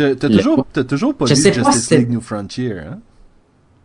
Euh... T'as toujours, toujours pas Je lu sais Justice League New Frontier, hein?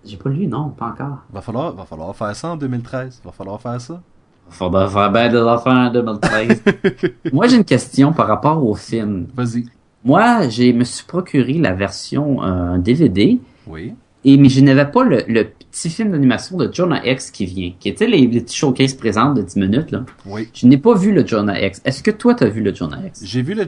J'ai pas lu, non, pas encore. Va falloir, va falloir faire ça en 2013. Va falloir faire ça. Faudra faire bien des affaires en 2013. Moi, j'ai une question par rapport au film. Vas-y. Moi, j'ai me suis procuré la version euh, DVD, Oui. et mais je n'avais pas le, le petit film d'animation de Jonah X qui vient, qui était les, les petits showcases présents de 10 minutes. Là. Oui. Je n'ai pas vu le Jonah X. Est-ce que toi, t'as vu le Jonah X? J'ai vu le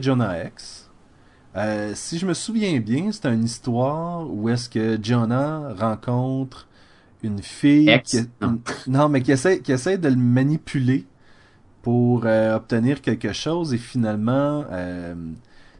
Jonah X. Euh, si je me souviens bien, c'est une histoire où est-ce que Jonah rencontre une fille Ex? qui, Non. une- non, mais qui essaie, qui essaie de le manipuler pour euh, obtenir quelque chose et finalement euh,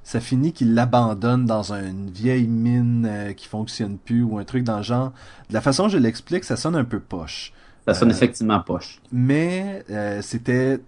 ça finit qu'il l'abandonne dans une vieille mine qui fonctionne plus ou un truc dans le genre. De la façon dont je l'explique, ça sonne un peu poche. Ça sonne effectivement poche. mais c'était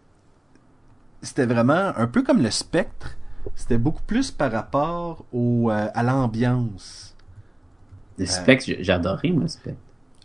c'était vraiment un peu comme le spectre c'était beaucoup plus par rapport au euh, à l'ambiance Le spectre, j'ai j'ai adoré, moi, le spectre.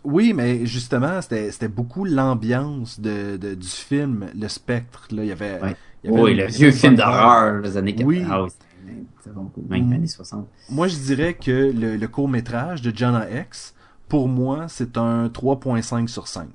oui mais justement c'était beaucoup l'ambiance de, de- du film le spectre là il y avait, Ouais. il y avait Oui, le vieux film d'horreur des années 80. Oui. Ah. Même Mm. années 60. moi je dirais que le, le court métrage de Jonah X pour moi c'est un 3.5 sur 5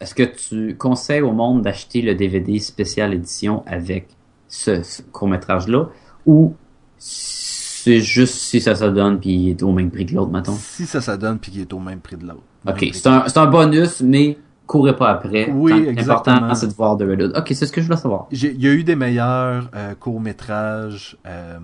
Est-ce que tu conseilles au monde d'acheter le DVD spécial édition avec ce, ce court-métrage-là ou c'est juste si ça se donne puis il est au même prix que l'autre, mettons? si ça ça donne puis qu'il est au même prix de l'autre Ok, c'est un, un bonus, mais courez pas après. Oui. L'important, c'est de voir The Red Hood. Ok, c'est ce que je voulais savoir. Il y a eu des meilleurs euh, courts-métrages euh,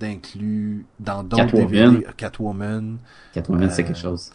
d'inclus dans d'autres Catwoman. DVD. Catwoman. Catwoman, c'est Euh, quelque chose.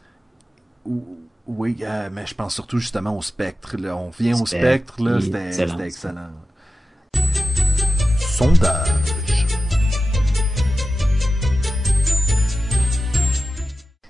Ou- Oui, mais je pense surtout justement au Spectre. là. On vient au Spectre, là, c'était ça. excellent. Sondage.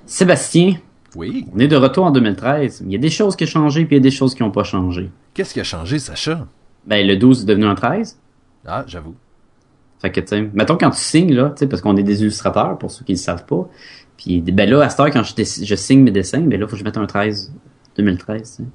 Sébastien, Oui. on est de retour en 2013. Il y a des choses qui ont changé puis il y a des choses qui n'ont pas changé. Qu'est-ce qui a changé, Sacha? Ben, le 12 est devenu un 13. Ah, j'avoue. Fait que, tu sais, mettons quand tu signes, là, tu sais, parce qu'on est des illustrateurs, pour ceux qui ne le savent pas. Puis, ben là, à cette heure, quand je, signe mes dessins, ben là, faut que je mette un 13, 2013, tu sais.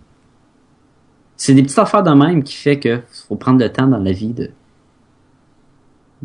C'est des petites affaires de même qui fait que faut prendre le temps dans la vie de...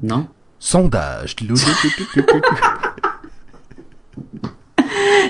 Non? Sondage.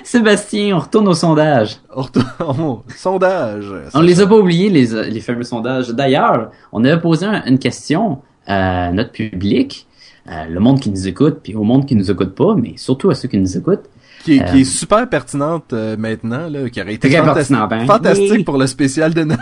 Sébastien, on retourne au sondage. On retourne- oh, sondage. On les a pas oubliés, les, les fameux sondages. D'ailleurs, on avait posé un- une question à notre public, le monde qui nous écoute, puis au monde qui nous écoute pas, mais surtout à ceux qui nous écoutent. Qui est, qui Euh, est super pertinente euh, maintenant, là, qui aurait été pertinent, ben. fantastique Oui. pour le spécial de Noël.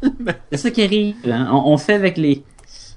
C'est ça qui arrive. hein. On, on fait avec les,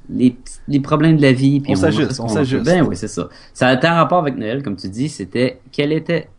les, problèmes de la vie. Puis On s'ajuste, on s'ajuste. Ben oui, c'est ça. Ça a été en rapport avec Noël, comme tu dis. C'était quel était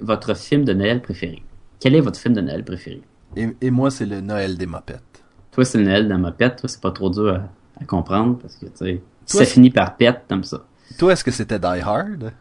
votre film de Noël préféré? Quel est votre film de Noël préféré? Et, et moi, c'est le Noël des mopettes. Toi, c'est le Noël ma pète. Toi, c'est pas trop dur à, à comprendre parce que, tu sais, ça finit par pète, comme ça. Toi, est-ce que c'était Die Hard?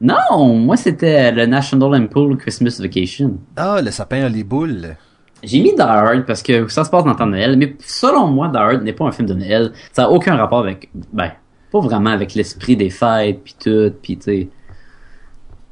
Non, moi, c'était le National Lampoon Christmas Vacation. Ah, le sapin à les boules. J'ai mis Die Hard parce que ça se passe dans le temps de Noël, mais selon moi, Die Hard n'est pas un film de Noël. Ça n'a aucun rapport avec, ben, pas vraiment avec l'esprit des fêtes puis tout, puis tu sais,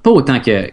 pas autant que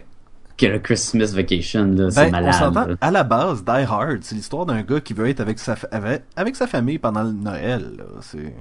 que le Christmas Vacation là, c'est Ben, malade. on s'entend, à la base, Die Hard, c'est l'histoire d'un gars qui veut être avec sa, avec, avec sa famille pendant le Noël. là. C'est...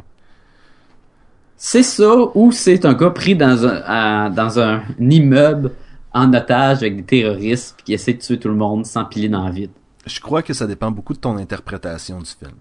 C'est ça ou c'est un gars pris dans un à- dans un immeuble en otage avec des terroristes qui essaie de tuer tout le monde sans piler dans la vide. Je crois que ça dépend beaucoup de ton interprétation du film.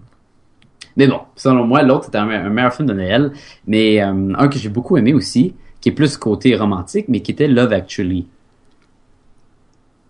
Mais bon, selon moi, l'autre c'était un, me- un meilleur film de Noël, mais euh, un que j'ai beaucoup aimé aussi, qui est plus côté romantique, mais qui était Love Actually,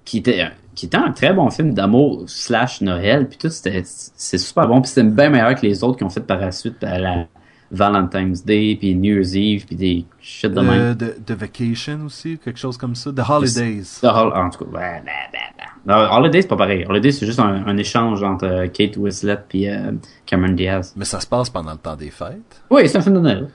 qui était était un très bon film d'amour slash Noël, puis tout c'était c'est super bon, puis c'était bien meilleur que les autres qui ont fait par la suite à la Valentine's Day, puis New Year's Eve, puis des shit de même. Le, de, The Vacation aussi, quelque chose comme ça? The Holidays. The Hol- en tout cas, bah, bah, bah. Non, Holiday c'est pas pareil. Holiday c'est juste un, un échange entre euh, Kate Winslet puis euh, Cameron Diaz. Mais ça se passe pendant le temps des fêtes. Oui, c'est un film de Noël.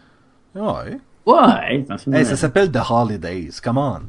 Ouais. Ouais, c'est un film de Hey, Noël. ça s'appelle The Holidays. Come on.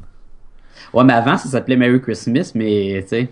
Ouais, mais avant, ça s'appelait Merry Christmas, mais, tu sais,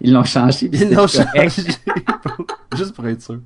ils l'ont changé. Ils l'ont changé. Juste pour être sûr.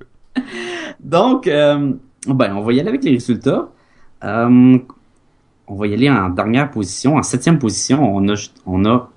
Donc, euh, ben, on va y aller avec les résultats. Euh, on va y aller en dernière position. En septième position, on a, on a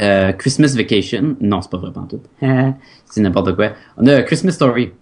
euh, Christmas Vacation. Non, c'est pas vrai, pas en tout. c'est n'importe quoi. On a Christmas Story.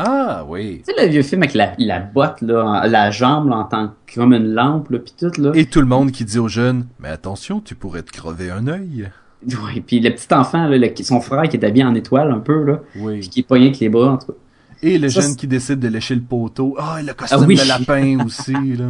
Ah, oui. Tu sais, le vieux film avec la, la botte, là, la jambe, là, en tant que comme une lampe, là, pis tout, là. Et tout le monde qui dit aux jeunes, mais attention, tu pourrais te crever un œil. Ouais, puis le petit enfant, là, le- son frère qui est habillé en étoile un peu, là, Oui. puis qui est pas rien que les bras, en tout cas. Et le Ça, jeune qui décide de lécher le poteau. Ah, le costume Ah oui. de lapin aussi, là.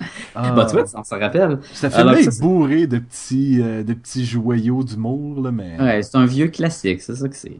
Ah. Bah, tu vois, on s'en rappelle. Ça, c'est- bourré de petits, euh, de petits joyaux d'humour, là, mais... Ouais, c'est un vieux classique, c'est ça que c'est.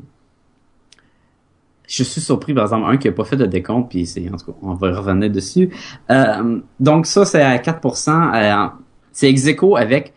Je suis surpris, par exemple, un qui a pas fait de décompte, puis c'est, en tout cas, on va revenir dessus. Euh, donc ça, c'est à 4%. euh, c'est ex aequo avec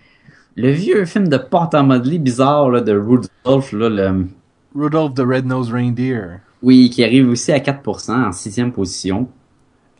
le vieux film de porte à modeler bizarre là, de Rudolph, là, le, Rudolph the Red-Nosed Reindeer. Oui, qui arrive aussi à 4% en sixième position.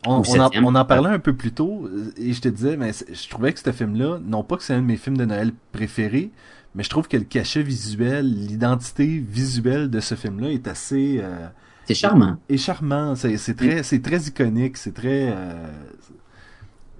On, en, septième. on en parlait un peu plus tôt, euh, et je te disais, mais je trouvais que ce film-là, non pas que c'est un de mes films de Noël préférés, mais je trouve que le cachet visuel, l'identité visuelle de ce film-là est assez... euh, C'est charmant. est charmant. C'est très, c'est très iconique, c'est très... euh,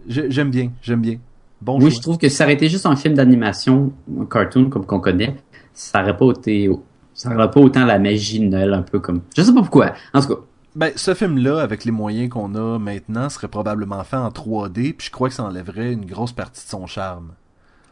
J'aime bien, j'aime bien. Bon oui, choix. je trouve que si ça aurait été juste un film d'animation, un cartoon comme qu'on connaît, ça aurait pas été, ça aurait pas autant la magie de Noël un peu comme, je sais pas pourquoi. En tout cas, Ben, ce film-là, avec les moyens qu'on a maintenant, serait probablement fait en 3D, puis je crois que ça enlèverait une grosse partie de son charme.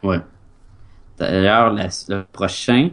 Ouais. D'ailleurs, le prochain,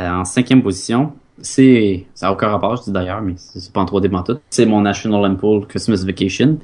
euh, en cinquième position, c'est, ça n'a aucun rapport, je dis d'ailleurs, mais c'est pas en 3D tout. C'est mon National Lampoon Christmas Vacation.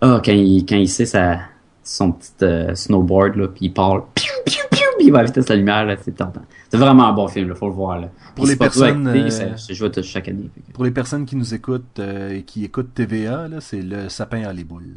Ah, quand il, quand il sait sa, son petit euh, snowboard, là, puis il parle, piou, piou, piou, il va à la vitesse de la lumière, c'est tentant. C'est vraiment un bon film, là, faut le voir, là. Pour les à personnes, euh, ça- joue à chaque année. Pour les personnes qui nous écoutent euh, et qui écoutent TVA, là, c'est le sapin à les boules.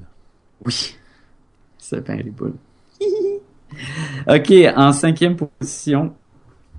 Oui. Ça peint les boules. ok, en cinquième position,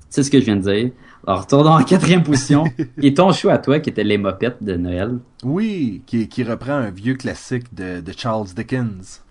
c'est ce que je viens de dire. Alors, retournons en quatrième position. Et ton choix à toi, qui était les mopettes de Noël. Oui, qui, qui reprend un vieux classique de, de Charles Dickens.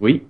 Oui.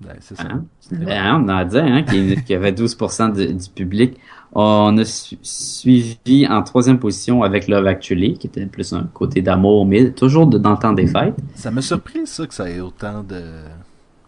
Ben, c'est ça. Hein? Ben, on en a dit hein, qu'il y avait 12% de- du public. On a su- suivi en troisième position avec Love Actually, qui était plus un côté d'amour, mais toujours de- dans le temps des fêtes. Ça m'a surpris, ça, que ça ait autant de,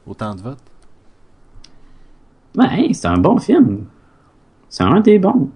autant de votes. Ben, c'est un bon film. C'est un des bons.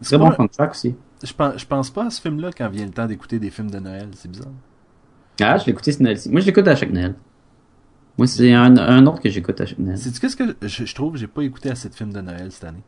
C'est Très bon contract aussi. Je pense, je pense pas à ce film-là quand vient le temps d'écouter des films de Noël. C'est bizarre. Ah, je l'écoutais ce Noël Moi, je l'écoute à chaque Noël. Moi, c'est un, un autre que j'écoute à Noël. C'est qu'est-ce que je, je trouve? J'ai pas écouté assez de films de Noël cette année.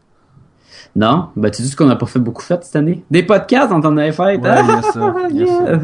Non? Ben, tu dis qu'on n'a pas fait beaucoup fait cette année? Des podcasts, on t'en avait fait. Ouais, il y a ça, il y a ça.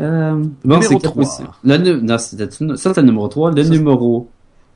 Euh, bon, c'est? Le, non, c'était, ça, c'était le numéro 3. Le Ça, c'est- numéro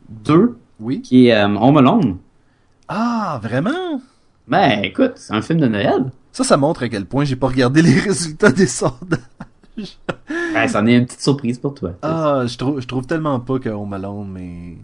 2, Oui. qui est euh, Home Alone. Ah, vraiment? Ben, écoute, c'est un film de Noël. Ça, ça montre à quel point j'ai pas regardé les résultats des sondages. C'en est une petite surprise pour toi. Ah, je trouve, je trouve tellement pas que Home Alone, mais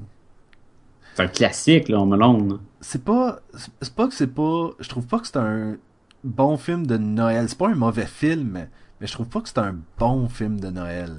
C'est un classique, là, Home Alone. c'est pas, c'est- pas que c'est pas, je trouve pas que c'est un bon film de Noël. C'est pas un mauvais film, mais je trouve pas que c'est un bon film de Noël.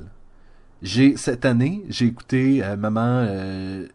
J'ai cette année, j'ai écouté euh, Maman, euh,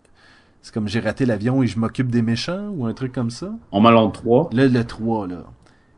c'est comme j'ai raté l'avion et je m'occupe des méchants ou un truc comme ça. Home Alone 3. Là, le 3, là.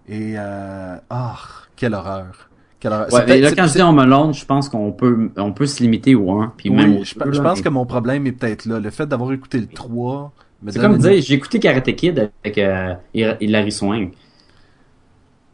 Et, euh, ah, quelle horreur. Ouais, mais là, quand je dis Home Alone, je pense qu'on peut, on peut se limiter au 1, puis oui, même au je, 2, je là, pense mais- que mon problème est peut-être là. Le fait d'avoir écouté le 3 me C'est comme dire, j'ai écouté Karate Kid avec euh, Hil- Hilary Swank. Tu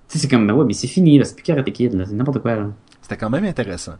sais, c'est comme, ben ouais, mais c'est fini, là, c'est plus Karate Kid, là, c'est n'importe quoi, là. C'était quand même intéressant.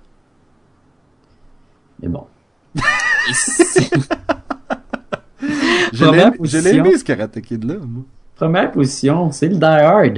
Mais bon. Je l'ai aimé ce Karate Kid-là, moi. Première position, c'est le Die Hard.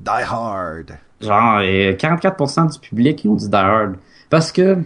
Die Hard. Genre, euh, 44% du public qui ont dit Die Hard. Parce que,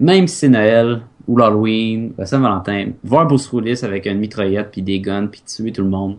même si c'est Noël, ou l'Halloween, la Saint-Valentin, voir Bruce Willis avec une mitraillette, puis des guns, puis tuer tout le monde,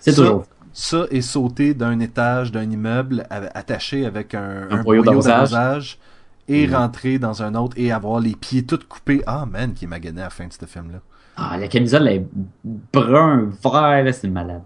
c'est toujours... Ça et sauter d'un étage d'un immeuble attaché avec un, Un boyau d'arrosage. et Mhm. rentrer dans un autre et avoir les pieds tout coupés. Ah, man, qui m'a gagné à la fin de ce film-là. Ah, la camisole est brun, vert, là, c'est malade.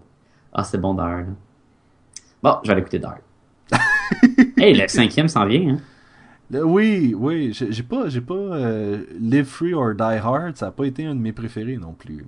Ah, c'est bon hein. Bon, je vais aller écouter. hey, le cinquième s'en vient, hein. Le- oui, oui, j'ai pas, j'ai pas euh, Live Free or Die Hard, ça a pas été un de mes préférés non plus.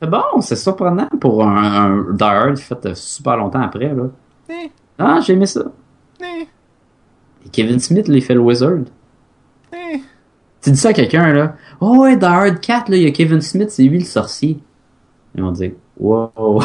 C'est bon, c'est surprenant pour un, un Die Hard fait euh, super longtemps après, là. Eh, Ah, j'ai aimé ça. eh, Et Kevin Smith, il fait le Wizard. eh. Tu dis ça à quelqu'un, là. Oh ouais, Die Hard 4, là, il y a Kevin Smith, c'est lui le sorcier. Ils vont dire, wow.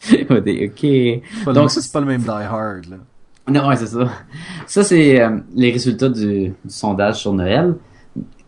Ok. Donc, le- ça, c'est pas le même Die Hard, là. Non, ouais, c'est ça. Ça, c'est euh, les résultats du, du sondage sur Noël.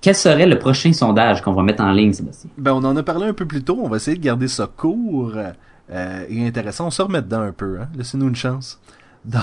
Quel serait le prochain sondage qu'on va mettre en ligne, Sébastien? Ben, on en a parlé un peu plus tôt. On va essayer de garder ça court euh, et intéressant. On se remet dedans un peu, hein. Laissez-nous une chance. Donc,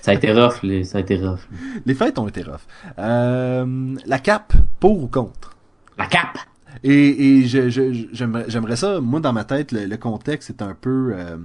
Ça a été rough, les- ça a été rough. les fêtes ont été rough. Euh, la cape, pour ou contre? La cape! Et, et je, je, je- j'aimerais, j'aimerais ça, moi dans ma tête, le, le contexte est un peu... euh,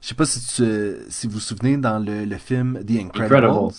je sais pas si tu, si vous vous souvenez dans le, le film The Incredibles. Incredibles.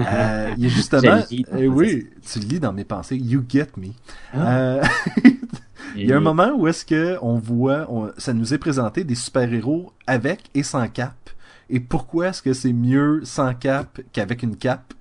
Euh, il y a justement... Oui, tu le lis dans mes pensées. You get me. Ah. Euh, il y a un moment où est-ce que on voit, on- ça nous est présenté des super-héros avec et sans cape. Et pourquoi est-ce que c'est mieux sans cape qu'avec une cape?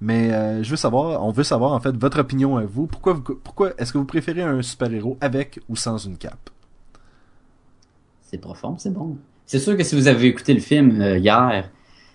Mais euh, je veux savoir, on veut savoir en fait votre opinion à vous. Pourquoi, vous- pourquoi est-ce que vous préférez un super-héros avec ou sans une cape? C'est profond, c'est bon. C'est sûr que si vous avez écouté le film euh, hier,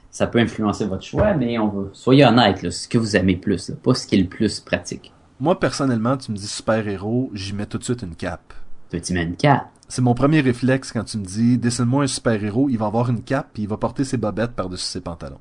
ça peut influencer votre choix, mais on va... soyez honnête, là, ce que vous aimez plus, là, pas ce qui est le plus pratique. Moi personnellement, tu me dis super-héros, j'y mets tout de suite une cape. Toi, tu mets une cape. C'est mon premier réflexe quand tu me dis dessine-moi un super-héros, il va avoir une cape puis il va porter ses bobettes par-dessus ses pantalons.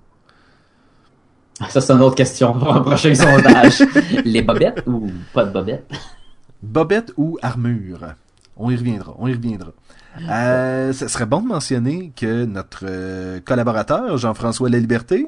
Ça, c'est une autre question pour un prochain sondage. Les bobettes ou pas de bobettes? Bobette ou armure? On y reviendra, on y reviendra. Euh, ce serait bon de mentionner que notre euh, collaborateur, Jean-François Laliberté,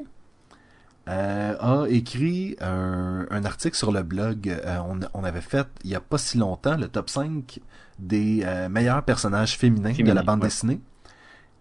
euh, a écrit un, un article sur le blog. Euh, on, on avait fait, il y a pas si longtemps, le top 5 des euh, meilleurs personnages féminins, de la bande ouais. dessinée.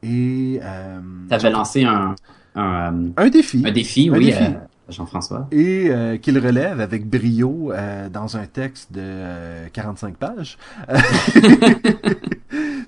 Et... Euh, T'avais lancé un, un, euh, un défi. un défi, oui, défi. à Jean-François. et euh, qu'il relève avec brio euh, dans un texte de euh, 45 pages.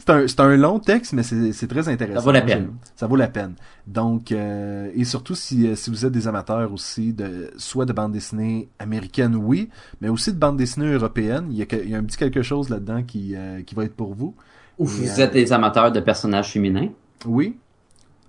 c'est un, un long texte, mais c'est très intéressant. Ça vaut la peine. Ça vaut la peine. Donc, euh, et surtout si, euh, si vous êtes des amateurs aussi, de soit de bande dessinée américaine, oui, mais aussi de bande dessinée européenne, il y a, il y a un petit quelque chose là-dedans qui, euh, qui va être pour vous. Ou vous euh, êtes des amateurs de personnages féminins? Oui.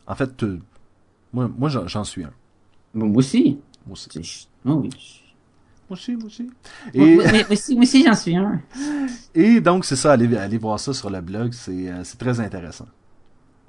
En fait, euh, moi, moi j'en suis un. Moi aussi. Moi aussi. Oh oui. Moi aussi, moi aussi. Moi, Et... aussi, j'en suis un. Et donc, c'est ça, allez, allez voir ça sur le blog, c'est euh, très intéressant.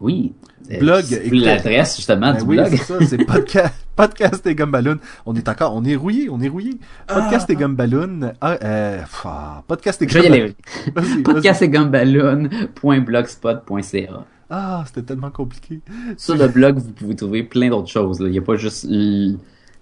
Oui. Euh, Blog. L'adresse, justement, Ben du oui, blog. c'est ça, c'est podcast, podcast et Gumballoon. On est encore, on est rouillé, on est rouillé. Podcast et Gumballoon, ah, euh, pff, ah, podcast et Je vais y aller. Vas-y, vas-y. podcastetgumballoon.blogspot.ca Ah, c'était tellement compliqué. Sur le blog, vous pouvez trouver plein d'autres choses. là. Il n'y a pas juste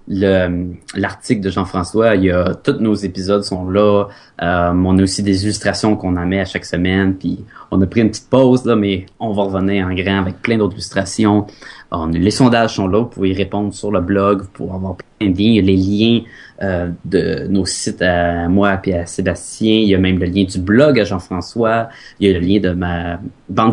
l'article de Jean-François. Il y a tous nos épisodes sont là. Euh, on a aussi des illustrations qu'on en met à chaque semaine. Puis on a pris une petite pause là, mais on va revenir en grand avec plein d'autres illustrations. On, les sondages sont là. Vous pouvez y répondre sur le blog. Vous pouvez avoir plein de liens. Il y a les liens euh, de nos sites à moi et à Sébastien. Il y a même le lien du blog à Jean-François. Il y a le lien de ma bande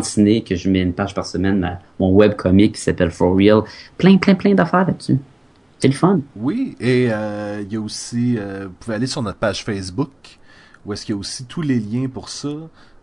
dessinée que je mets une page par semaine, ma, mon webcomic qui s'appelle For Real. Plein, plein, plein d'affaires là-dessus. C'est le fun. Oui, et euh, il y a aussi, euh, vous pouvez aller sur notre page Facebook, où est-ce qu'il y a aussi tous les liens pour ça,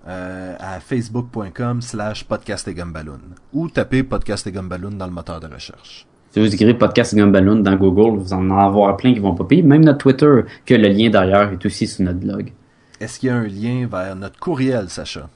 euh, à facebook.com slash podcast et Gumballoon, ou tapez podcast et Gumballoon dans le moteur de recherche. Si vous écrivez Podcast Gumballoon dans Google, vous en en avoir plein qui vont popper. Même notre Twitter, que le lien d'ailleurs est aussi sur notre blog. Est-ce qu'il y a un lien vers notre courriel, Sacha?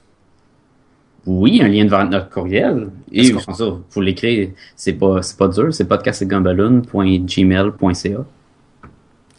Oui, un lien vers notre courriel. Et sans ça, vous l'écrire, c'est pas, c'est pas dur, c'est podcastgumballoon.gmail.ca.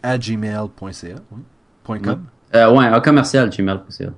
à gmail.ca. oui. .com. Euh, ouais, un commercial gmail.ca.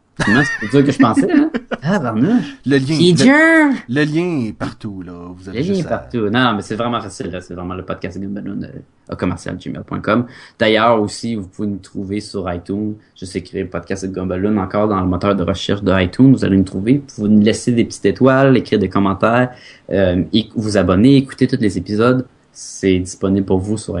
C'est dur que je pensais, hein? Ah, barnouche. Le lien, C'est le, dur! le lien est partout, là. Vous avez Le lien est à- partout. Non, mais c'est vraiment facile. là. C'est vraiment le podcast Gumballoon euh, à commercialgmail.com. D'ailleurs, aussi, vous pouvez nous trouver sur iTunes. Juste écrire podcast Gumballoon encore dans le moteur de recherche de iTunes. Vous allez nous trouver. Vous pouvez nous laisser des petites étoiles, écrire des commentaires, euh, et vous abonner, écouter tous les épisodes. C'est disponible pour vous sur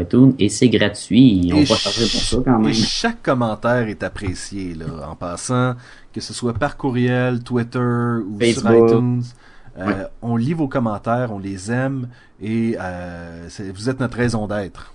iTunes et c'est gratuit. On Et va charger pour ça quand Et même. chaque commentaire est apprécié, là, en passant, que ce soit par courriel, Twitter ou sur Facebook. iTunes. Euh. On lit vos commentaires, on les aime, et euh, vous êtes notre raison d'être.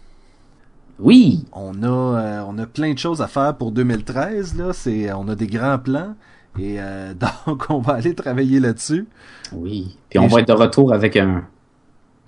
Oui! On a, euh, on a plein de choses à faire pour 2013, là. C'est, on a des grands plans. Et donc, on va aller travailler là-dessus. Oui. Puis on va être de retour avec un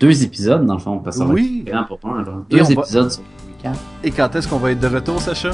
deux épisodes, dans le fond, parce que ça Oui. va être grand pour un. genre. Et Deux va- épisodes sur recap. Et quand est-ce qu'on va être de retour, Sacha?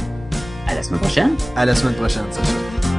À la semaine prochaine. À la semaine prochaine, Sacha.